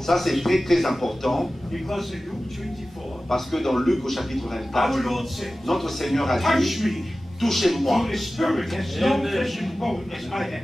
Ça, c'est très, très important Because in Luke 24, parce que dans Luc au chapitre our 24, Lord said, notre Seigneur a dit, touchez-moi.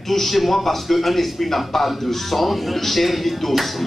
Touchez-moi parce qu'un esprit n'a pas de sang, de chair, ni d'os.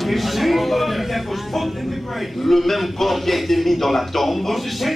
Le même corps qui a été mis dans la tombe, c'est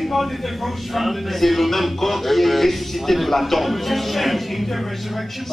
le même corps qui est ressuscité de la tombe.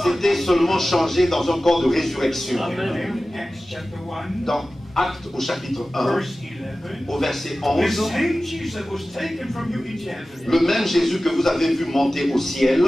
C'était seulement changé dans un corps de résurrection. In Acts chapter 1, Dans Acte au chapitre 1, verse 11. au verset The 11. same Jesus that was taken from you into heaven Le même Jésus que vous avez vu monter au ciel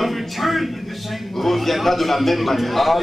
reviendra de la même manière.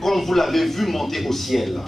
Comme vous l'avez vu monter au ciel.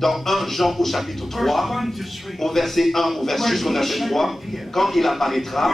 First John chapter 3, Dans 1 Jean au chapitre verse 3, 1 to 3. au verset 1 au verset jusqu'au verset 3, quand il apparaîtra,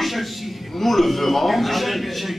nous le verrons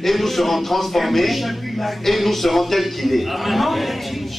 et nous serons transformés et nous serons tels qu'il est.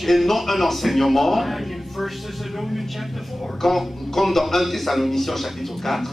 Et non un enseignement, Like in First Thessalonians chapter 4. quand- comme dans 1 Thessaloniciens chapitre 4,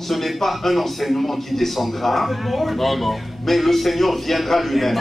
ce n'est pas un enseignement qui descendra, Non, non. mais le Seigneur viendra lui-même.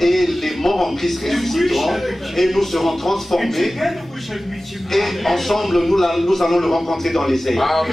Et les morts en Christ ressusciteront et nous serons transformés et ensemble nous, la- nous allons le rencontrer dans les airs.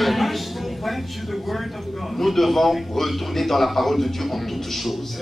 Nous devons retourner dans la parole de Dieu en toutes choses.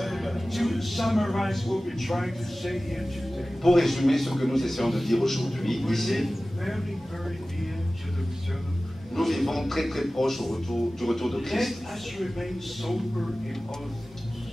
Pour résumer ce que nous essayons de dire aujourd'hui, ici, nous vivons très très proche au retour, du retour de Christ.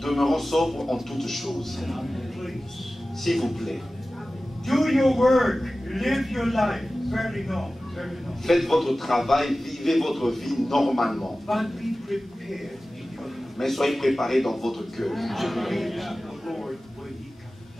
Demeurons sobres en toutes choses. S'il vous plaît, Do your work. Live your life. Very normal. Very normal. faites votre travail, vivez votre vie normalement. Mais soyez préparés dans votre cœur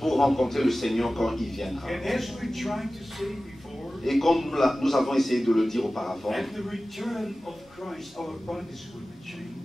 pour rencontrer le Seigneur quand il viendra. Et comme nous, avons essayé de le dire auparavant,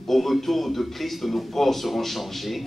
au retour de Christ, nos corps seront changés,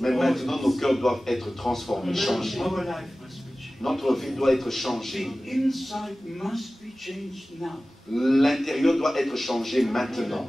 mais maintenant nos cœurs doivent être transformés, changés. Notre vie doit être changée. L'intérieur doit être changé maintenant.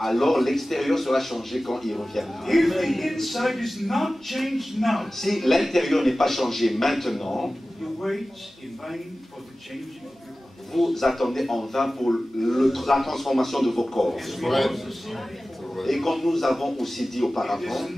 Alors l'extérieur sera changé quand il reviendra. Si l'intérieur n'est pas changé maintenant, vous attendez en vain pour le- la transformation de vos corps. Et comme nous avons aussi dit it auparavant,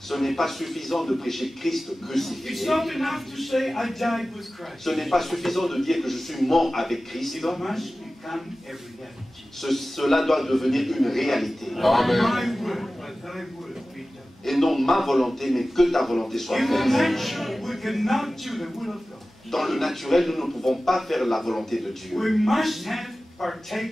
ce n'est pas suffisant de prêcher Christ crucifié. not enough to say I died with Christ. Ce n'est pas suffisant de dire que je suis mort avec Christ. It must become a reality. Ce- cela doit devenir une réalité. Not Amen. my will, but thy will be done. Et non ma volonté, mais que ta volonté soit faite. natural, we cannot do the will of God. Dans le naturel, nous ne pouvons pas faire la volonté de Dieu.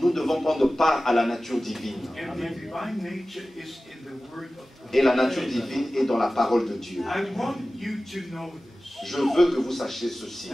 Nous devons prendre part à la nature divine. Et la nature divine est dans la parole de Dieu. Je veux que vous sachiez ceci,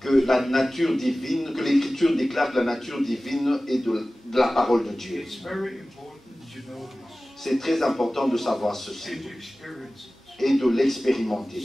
que la nature divine, que l'Écriture déclare que la nature divine est de, de la parole de Dieu. C'est très important de savoir ceci et de l'expérimenter.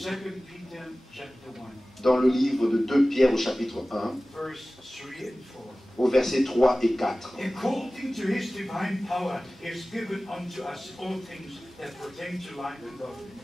2 Peter chapter 1, Dans le livre de 2 Pierre au chapitre 1, verse 3 and 4. au verset 3 et 4. According to his divine power, he has given unto us all things that pertain to life and godliness.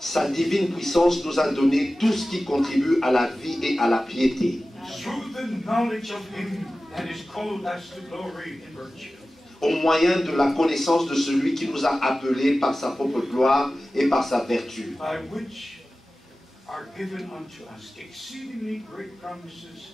Sa divine puissance nous a donné tout ce qui contribue à la vie et à la piété, Through the knowledge of him that is called us to glory and virtue. au moyen de la connaissance de celui qui nous a appelés par sa propre gloire et par sa vertu, by which are given unto us exceedingly great promises,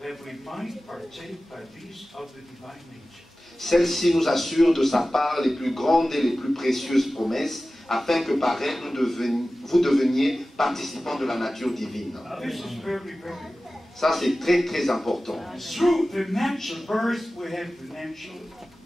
that we might partake by these of the divine nature. Celle-ci nous assure de sa part les plus grandes et les plus précieuses promesses, afin que par elles nous deveni- vous deveniez participants de la nature divine. This is very, very important. Ça, c'est très très important. Through the natural birth, we have the natural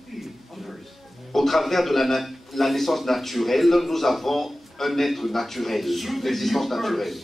being on earth. Au travers de la, na- la naissance naturelle, nous avons un être naturel, l'existence naturelle.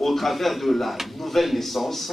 Au travers de la nouvelle naissance,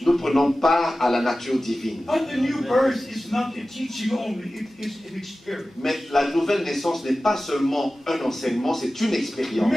nous prenons part à la nature divine. But the new birth is not a teaching only, it is an experience. Mais la nouvelle naissance n'est pas seulement un enseignement, c'est une expérience.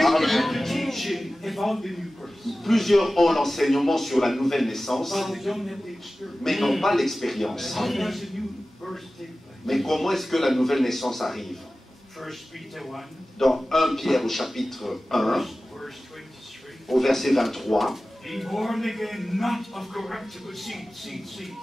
Plusieurs ont l'enseignement sur la nouvelle naissance, mais n'ont pas l'expérience. Mais comment est-ce que la nouvelle naissance arrive First Peter 1, Dans 1 Pierre au chapitre 1, verse, verse 23. au verset 23, Be born again, not of corruptible seed, seed, seed,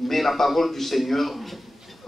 mais la parole du Seigneur,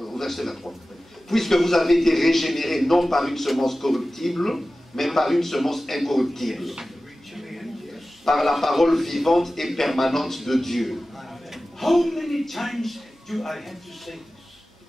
euh, au verset 23, puisque vous avez été régénérés non par une semence corruptible, mais par une semence incorruptible, par la parole vivante et permanente de Dieu.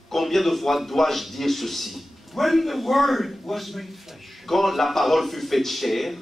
Combien de fois dois-je dire ceci? When the Word was made flesh, Quand la parole fut faite chair,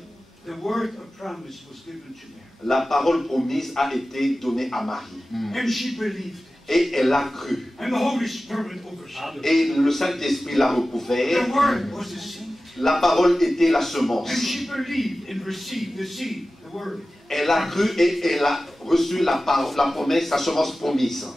the word of promise was given to Mary. la parole promise a été donnée à Marie. And she believed it. Et elle a cru. And the Holy Spirit overshadowed. Et le Saint-Esprit l'a recouvert. The Word was the seed. La parole était la And semence. she believed and received the seed, the Word. Elle a cru et elle a reçu la, parole, la promesse, la semence promise.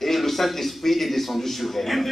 Et le Saint-Esprit est descendu sur elle.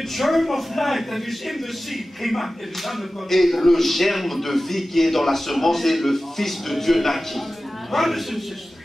Et le germe de vie qui est dans la semence et le Fils de Dieu naquit.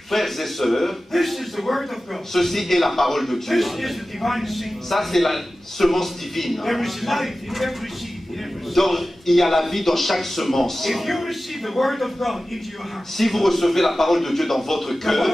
Frères et sœurs, ceci est la parole de Dieu. Ça, c'est la semence divine. Donc, il y a la vie dans chaque semence. Si vous recevez la parole de Dieu dans votre cœur,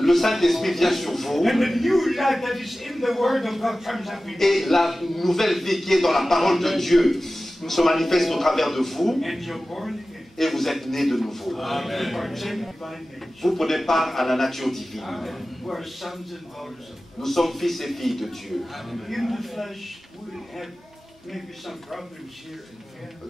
le Saint-Esprit vient sur vous And the new life that is in the Word of God comes up in you. et la nouvelle vie qui est dans la parole de Dieu se manifeste au travers de vous et vous êtes né de nouveau. Vous prenez part à la nature divine. We are sons and daughters of Nous sommes fils et filles de Dieu. God.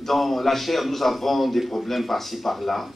Dans la chair, nous avons des problèmes par-ci par-là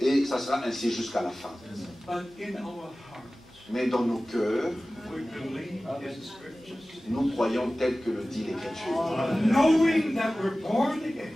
et ça sera ainsi jusqu'à la fin. Mais dans nos cœurs, nous croyons tel que le dit l'Écriture.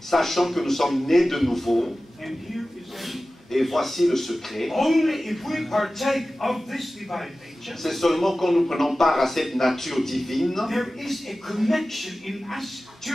Sachant que nous sommes nés de nouveau, Et voici le secret, Only if we partake of this divine nature, c'est seulement quand nous prenons part à cette nature divine there is a connection in us to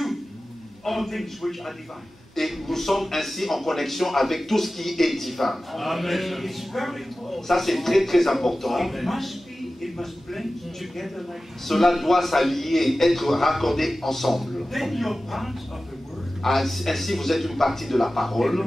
all things which are divine. et nous sommes ainsi en connexion avec tout ce qui est divin. Ça, c'est très très important. Cela doit s'allier, être raccordé ensemble. Ainsi, vous êtes une partie de la parole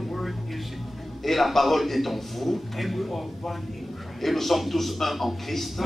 et la parole est en vous et Christ. nous sommes tous un en Christ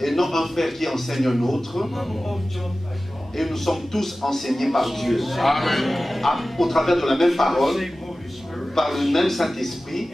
et non un frère qui enseigne un autre We're all taught by God. et nous sommes tous enseignés par Dieu Amen. À- au travers de la même parole, Same Holy Spirit. par le même Saint-Esprit.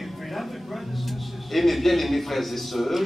Et mes bien-aimés frères et sœurs,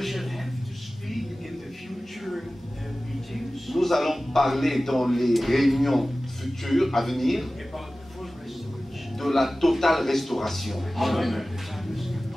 nous allons parler dans les réunions futures à venir de la totale restauration. Amen.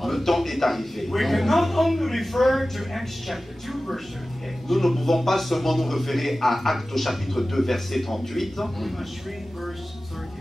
Le temps est arrivé. We can not only refer to Acts chapter 2, verse 38. Nous ne pouvons pas seulement nous référer à Actes au chapitre 2, verset 38. We must read verse 39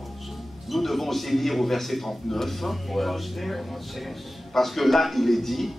also. Nous devons aussi lire au verset 39, Because there it says, parce que là, il est dit,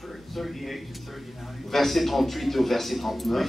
for 38 to 39, verset 38 au verset 39,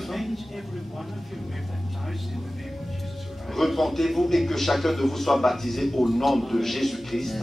Repentez-vous et que chacun de vous soit baptisé au nom de Jésus-Christ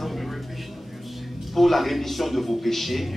pour la rémission de vos péchés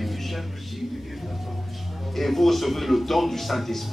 et vous recevez le don du Saint-Esprit.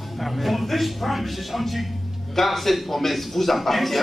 Car cette promesse vous appartient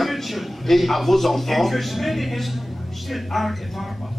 et à vos enfants,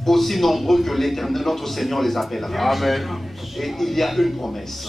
aussi nombreux que l'Éternel, notre Seigneur, les appellera. Amen. Et il y a une promesse.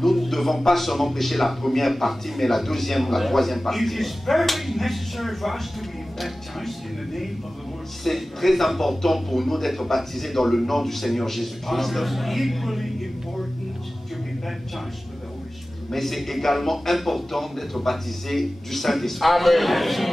Nous ne devons pas seulement prêcher la première partie, mais la deuxième, la troisième partie. C'est très important pour nous d'être baptisés dans le nom du Seigneur Jésus-Christ. Mais c'est également important d'être baptisé du Saint-Esprit. Amen.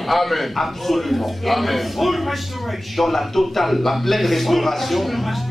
Amen. Absolument. Amen. the full restoration. Dans la totale, la pleine restauration,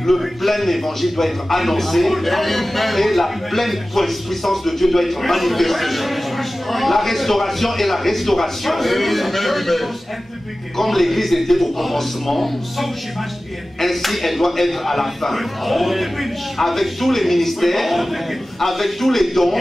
le plein évangile doit être annoncé et la pleine puissance de Dieu doit être manifestée. La restauration est la restauration. Comme l'Église était au commencement, So she must be at the ainsi elle doit être à la fin. with all the ministry, Avec tous les ministères, avec tous les dons.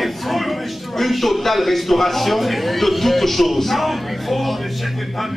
Une totale restauration de toutes choses.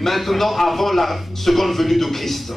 Maintenant, avant la seconde venue de Christ.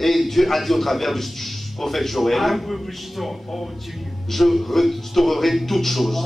Et Dieu a dit au travers du prophète Joël, je restaurerai toutes choses.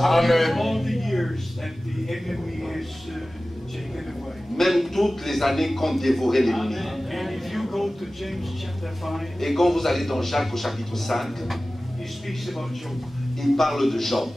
Même toutes les années qu'ont dévoré l'ennemi. And if you go to James chapter 5, Et quand vous allez dans Jacques au chapitre 5, il parle de Job,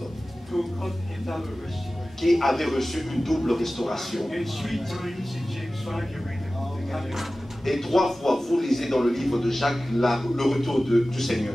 qui avait reçu une double restauration. And three times in James 5 you read the coming. Et trois fois, vous lisez dans le livre de Jacques la- le retour de- du Seigneur.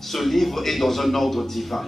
Ce livre est dans un ordre divin.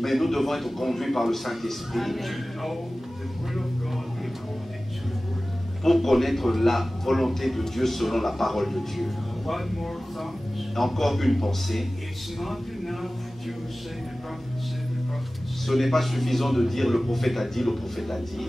Mais nous devons être conduits par le Saint-Esprit pour connaître la volonté de Dieu selon la parole de Dieu. Encore une pensée. Ce n'est pas suffisant de dire le prophète a dit, le prophète a dit.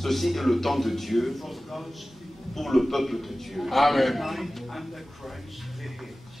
Ceci est le temps de Dieu pour le peuple de Dieu. Amen.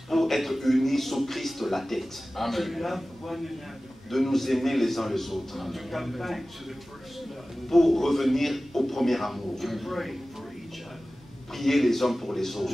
Pour être unis sous Christ la tête. To Amen. love one another. De nous aimer les uns les autres. Pour revenir au premier amour. To pray for each other. Prier les uns pour les autres.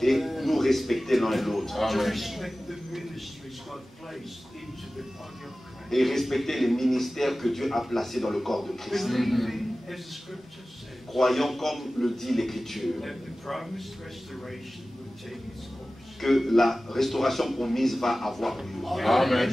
Et nous respecter l'un et l'autre. To Amen. respect the ministries God placed into the body of Christ. Et respecter les ministères que Dieu a placés dans le corps de Christ. Believing, as the scripture says, Croyant comme le dit l'Écriture. that the promised restoration will take its course. Que la restauration promise va avoir lieu. Amen.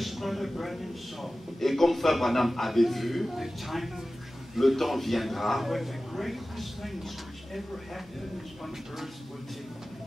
Et comme Frère Branham avait vu, the time will come le temps viendra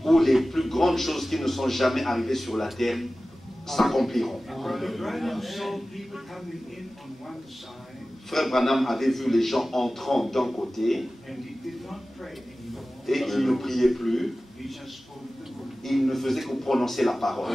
où les plus grandes choses qui ne sont jamais arrivées sur la terre s'accompliront. Frère Branham avait vu les gens entrant d'un côté and he did not pray anymore. et il ne priait plus, il ne faisait que prononcer la parole.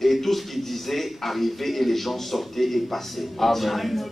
Et tout ce qu'il disait arrivait et les gens sortaient et passaient. Amen.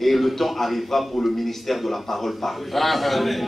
Et le temps arrivera pour le ministère de la parole parlée. Amen.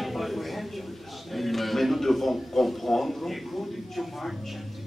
Mais nous devons comprendre, according to Mark chapter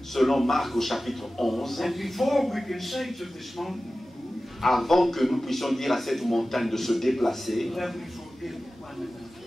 11, selon Marc au chapitre 11, and before we can say to this mountain, move, avant que nous puissions dire à cette montagne de se déplacer,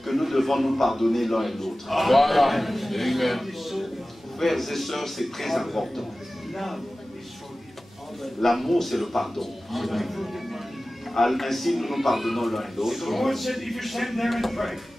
que nous devons nous pardonner l'un et l'autre. Frères et sœurs, c'est très important. L'amour, c'est le pardon. Ainsi, nous nous pardonnons l'un et l'autre.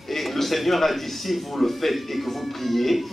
Et le Seigneur a dit, si vous le faites et que vous priez,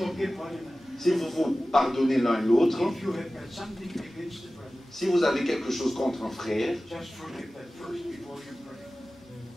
si vous vous pardonnez l'un et l'autre, si vous avez quelque chose contre un frère,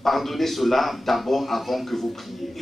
pardonnez cela d'abord avant que vous priez.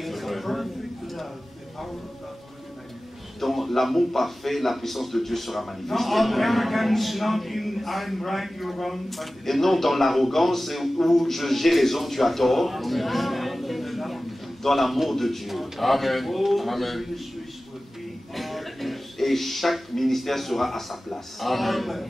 Dans l'amour parfait, la puissance de Dieu sera Not manifestée. Et non dans l'arrogance où je- j'ai raison, tu as tort, in the love. dans l'amour de Dieu. Amen. Et chaque ministère sera à sa place. Amen.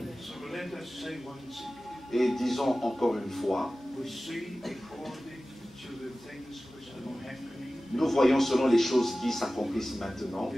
Et disons encore une fois, we see according to the things which are now happening, nous voyons selon les choses qui s'accomplissent maintenant.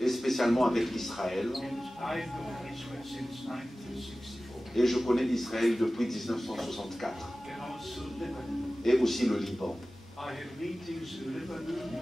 Et spécialement avec Israël. And I've known Israel since 1964, Et je connais Israël depuis 1964, and also Lebanon. et aussi le Liban. I had meetings in Lebanon in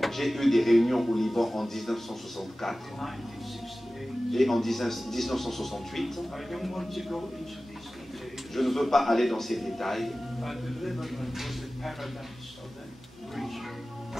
1964, J'ai eu des réunions au Liban en 1964 1968. et en 19- 1968. I don't want to go into these details, Je ne veux pas aller dans ces détails,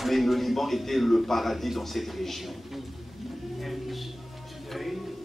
mais le Liban était le paradis dans cette région.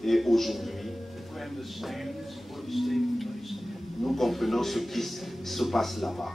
Et aujourd'hui, nous comprenons ce qui se passe là-bas.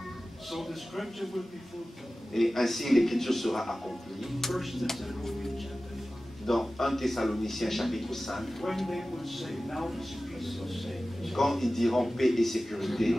Et ainsi l'écriture sera accomplie First Thessalonians chapter 5. dans 1 Thessaloniciens chapitre 5, When they will say, now is peace and safety. quand ils diront paix et sécurité,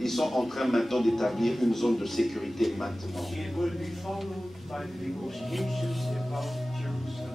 ils sont en train maintenant d'établir une zone de sécurité maintenant.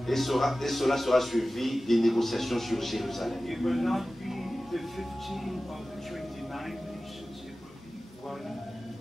Et, sera- et cela sera suivi des négociations sur Jérusalem. It will not be the 15 or the 29 nations, it will be one,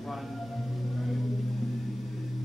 one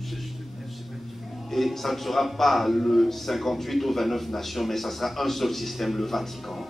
system as it meant to be. Et ça ne sera pas le 58 ou 29 nations, mais ça sera un seul système, le Vatican.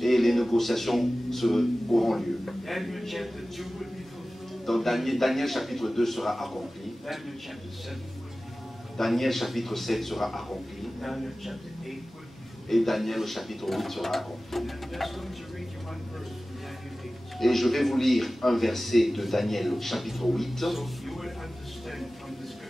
Et les négociations se, auront lieu. Daniel chapter 2 will be fulfilled. Dans Daniel, Daniel chapitre 2 sera accompli. Daniel chapter 7 will be fulfilled. Daniel chapitre 7 sera accompli. Daniel chapter 8 will be fulfilled. Et Daniel au chapitre 8 sera accompli. And I'm just going to read you one verse from Daniel 8. Et je vais vous lire un verset de Daniel au chapitre 8. So you will understand from the scriptures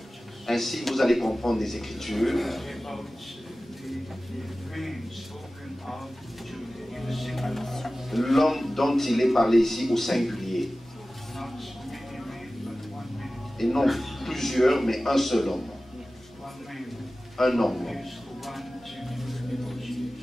Ainsi, vous allez comprendre des Écritures l'homme dont il est parlé ici au singulier. Et non plusieurs, mais un seul homme. Un homme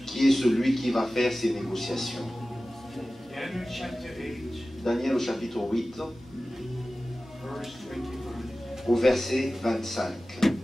qui est celui qui va faire ces négociations. Daniel chapter 8, Daniel au chapitre 8, verse 25. au verset 25.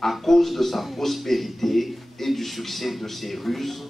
À cause de sa prospérité et du succès de ses ruses,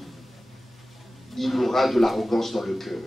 il aura de l'arrogance dans le cœur.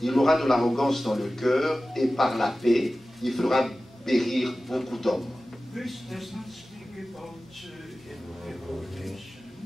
Il aura de l'arrogance dans le cœur et par la paix, il fera périr beaucoup d'hommes.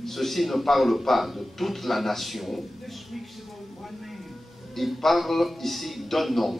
Ceci ne parle pas de toute la nation, This speaks about one man. Il parle ici d'un homme.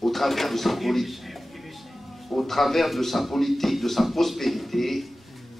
Au travers de sa politique, au travers de sa politique, de sa prospérité,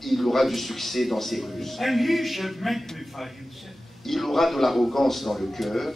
il aura du succès dans ses ruses. Il aura de l'arrogance dans le cœur.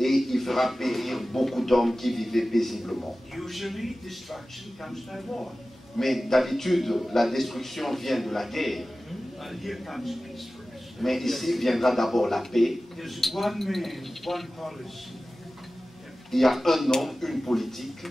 Et il fera périr beaucoup d'hommes qui vivaient paisiblement. Mais d'habitude, la destruction vient de la guerre. Mais ici viendra d'abord la paix. Il y a un homme, une politique.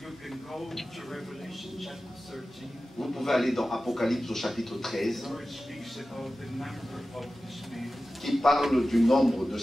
You can go to Revelation chapter 13, Vous pouvez aller dans Apocalypse au chapitre 13, where it speaks about the number of this man. qui parle du nombre de,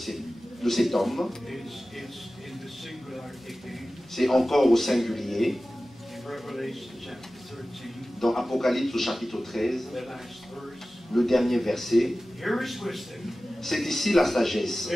de cet homme. C'est encore au singulier. Dans Apocalypse au chapitre 13, the last verse. le dernier verset. C'est ici la sagesse.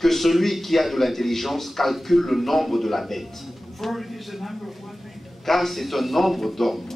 Que celui qui a de l'intelligence calcule le nombre de la bête. Car c'est un nombre d'hommes.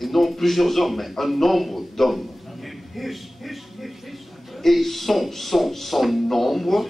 Et non plusieurs hommes, mais un nombre d'hommes. Et son, son, son nombre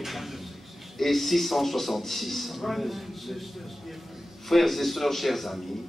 666. est 666. Brothers and sisters, dear friends, Frères et sœurs, chers amis,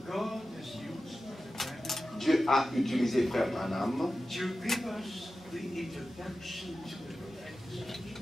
Dieu a utilisé Frère Branham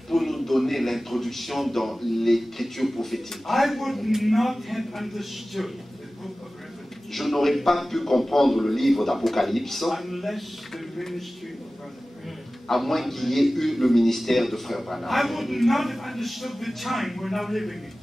pour nous donner l'introduction dans l'écriture prophétique. Je n'aurais pas pu comprendre le livre d'Apocalypse unless the ministry of Brother Branham. À moins qu'il y ait eu le ministère de Frère Branham.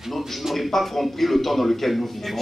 Non, Je n'aurais pas compris le temps dans lequel nous vivons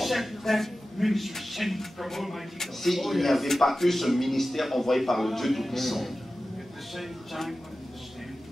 s'il n'y avait pas eu ce ministère envoyé par le Dieu Tout-Puissant.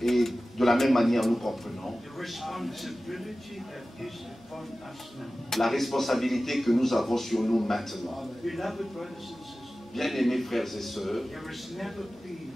Et de la même manière, nous comprenons la responsabilité que nous avons sur nous maintenant. Bien-aimés frères et sœurs, there has never been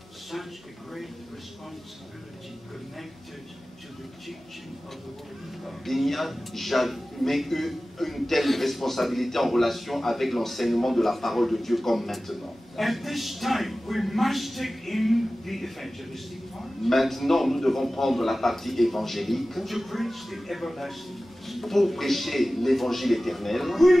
such a great responsibility connected to the teaching of the Word of God. il n'y a jamais eu une telle responsabilité en relation avec l'enseignement de la parole de Dieu comme maintenant. At this time, we must take in the evangelistic part Maintenant, nous devons prendre la partie évangélique to preach the everlasting gospel. pour prêcher l'évangile éternel. We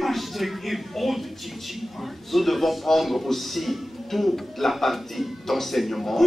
must take in all the teaching parts. Nous devons prendre aussi toute la partie d'enseignement.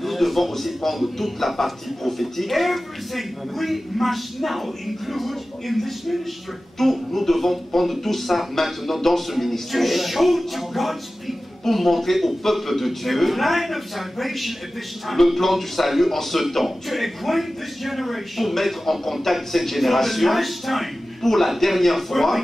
Nous devons aussi prendre toute la partie prophétique. Tout, nous devons prendre tout ça maintenant dans ce ministère. pour montrer au peuple de Dieu le plan du salut en ce temps. Pour mettre en contact cette génération pour la dernière fois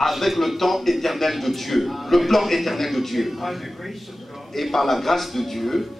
avec le temps éternel de Dieu, le plan éternel de Dieu. Et par la grâce de Dieu,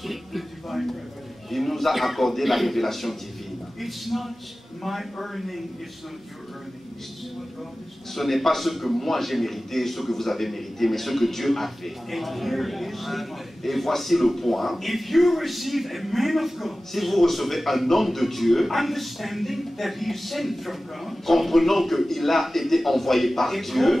il nous a accordé la révélation divine. It's not my earning, it's not your earning. This is what God has done. Ce n'est pas ce que moi j'ai mérité, ce que vous avez mérité, mais ce que Dieu a fait. And here is the point. Et voici le point. If you receive a man of God, Si vous recevez un homme de Dieu, understanding that he is sent from God, comprenant qu'il a été envoyé par Dieu,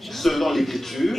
selon l'Écriture,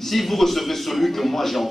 si vous recevez celui que moi me.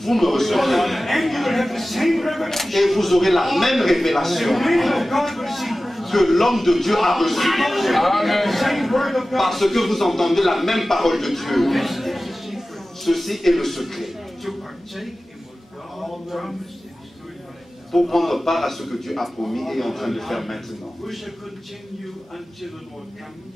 vous me revelation. Et vous aurez la même révélation que l'homme de Dieu a reçue. Parce que vous entendez la même parole de Dieu. Ceci est le secret. Pour prendre part à ce que Dieu a promis et est en train de faire maintenant.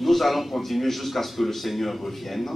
Nous allons continuer jusqu'à ce que le Seigneur revienne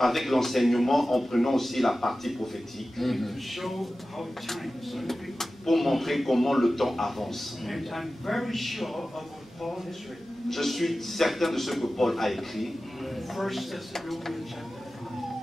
avec l'enseignement en prenant aussi la partie prophétique to show how times are moving. pour montrer comment le temps avance. And I'm very sure of what Paul has written. Je suis certain de ce que Paul a écrit.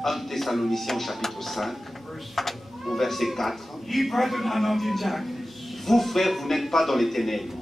1 Thessaloniciens au chapitre 5 5, verse 4. au verset 4. Ye brethren are not in darkness, Vous frères, vous n'êtes pas dans les ténèbres,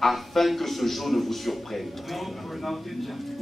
afin que ce jour ne vous surprenne.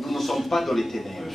Nous ne sommes pas dans les ténèbres.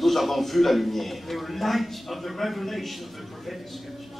Nous avons vu la lumière,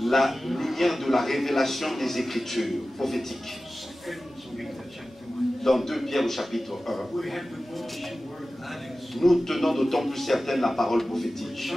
la lumière de la révélation des Écritures prophétiques. Second Peter chapter 1. Dans 2 Pierre au chapitre 1, We have the more sure word of God, nous tenons d'autant plus certaine la parole prophétique,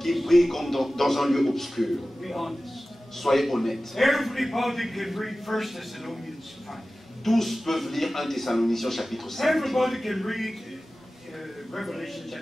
qui brille comme dans, dans un lieu obscur. Soyez honnêtes. Everybody can read 1 Thessalonians 5. Tous peuvent lire 1 Thessaloniciens chapitre 5. Everybody can read uh, 14.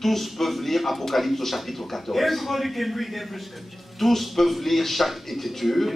Tous peuvent lire Apocalypse au chapitre 14. Everybody can read every scripture. Tous peuvent lire chaque écriture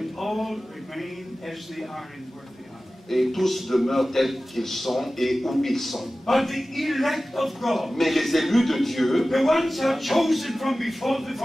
et tous demeurent tels qu'ils sont et où ils sont. But the elect of God, Mais les élus de Dieu, the ones who are chosen from before the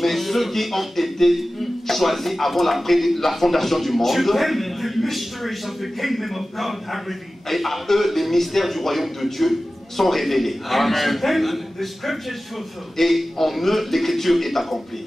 mais ceux qui ont été choisis avant la, fondation du to monde, them the mysteries of the kingdom of God are revealed. et à eux les mystères du royaume de Dieu sont révélés. Amen. them the scripture is fulfilled. Et en eux l'écriture est accomplie.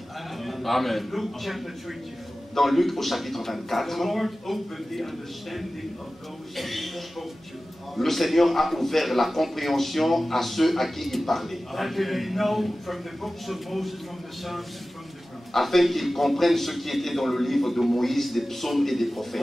Amen. Luke chapter 24. Dans Luc au chapitre 24, The Lord opened the understanding of those he spoke to, le Seigneur a ouvert la compréhension à ceux à qui il parlait, afin qu'ils comprennent ce qui était dans le livre de Moïse, des psaumes et des prophètes.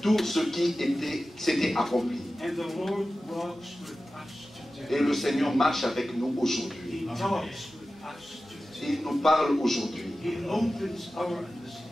Tout ce qui était, s'était accompli. Et le Seigneur marche avec nous aujourd'hui. He talks with us today. Il nous parle aujourd'hui.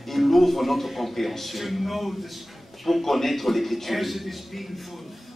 Il ouvre notre compréhension pour connaître l'écriture.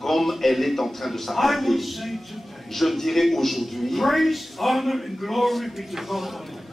Comme elle est en train de s'accomplir. Je dirais aujourd'hui,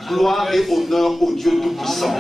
gloire et honneur au Dieu Tout-Puissant.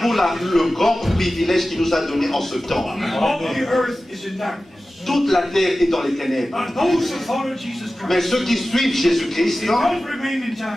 Pour la- le grand privilège qu'il nous a donné en ce temps. Toute la terre est dans les ténèbres. Mais ceux qui suivent Jésus-Christ,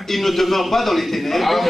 ils ne demeurent pas dans les ténèbres,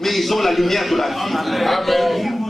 mais ils ont la lumière de la vie. Amen.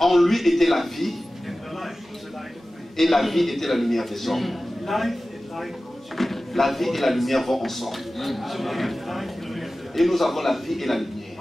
En lui était la vie, et la vie était la lumière des hommes. La vie et la lumière vont ensemble. Et nous avons la vie et la lumière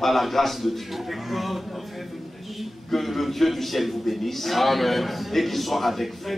par la grâce de Dieu. Que le Dieu du ciel vous bénisse Amen. et qu'il soit avec vous.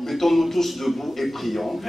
Mettons-nous tous debout et prions.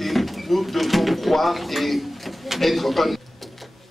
Et nous devons croire et être un.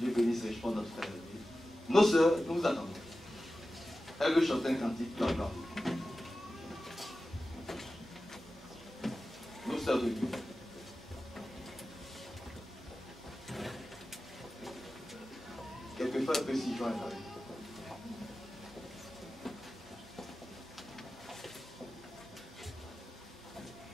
Dieu bénisse richement notre frère. Nos sœurs, nous vous attendons. Elle veut chanter un cantique. Nos sœurs de Dieu. Quelquefois, elle peut s'y joindre.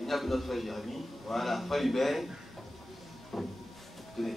Il n'y a que notre frère Jérémie. Voilà, frère Hubert. Tenez.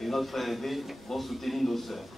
Et notre frère Hervé vont soutenir nos sœurs.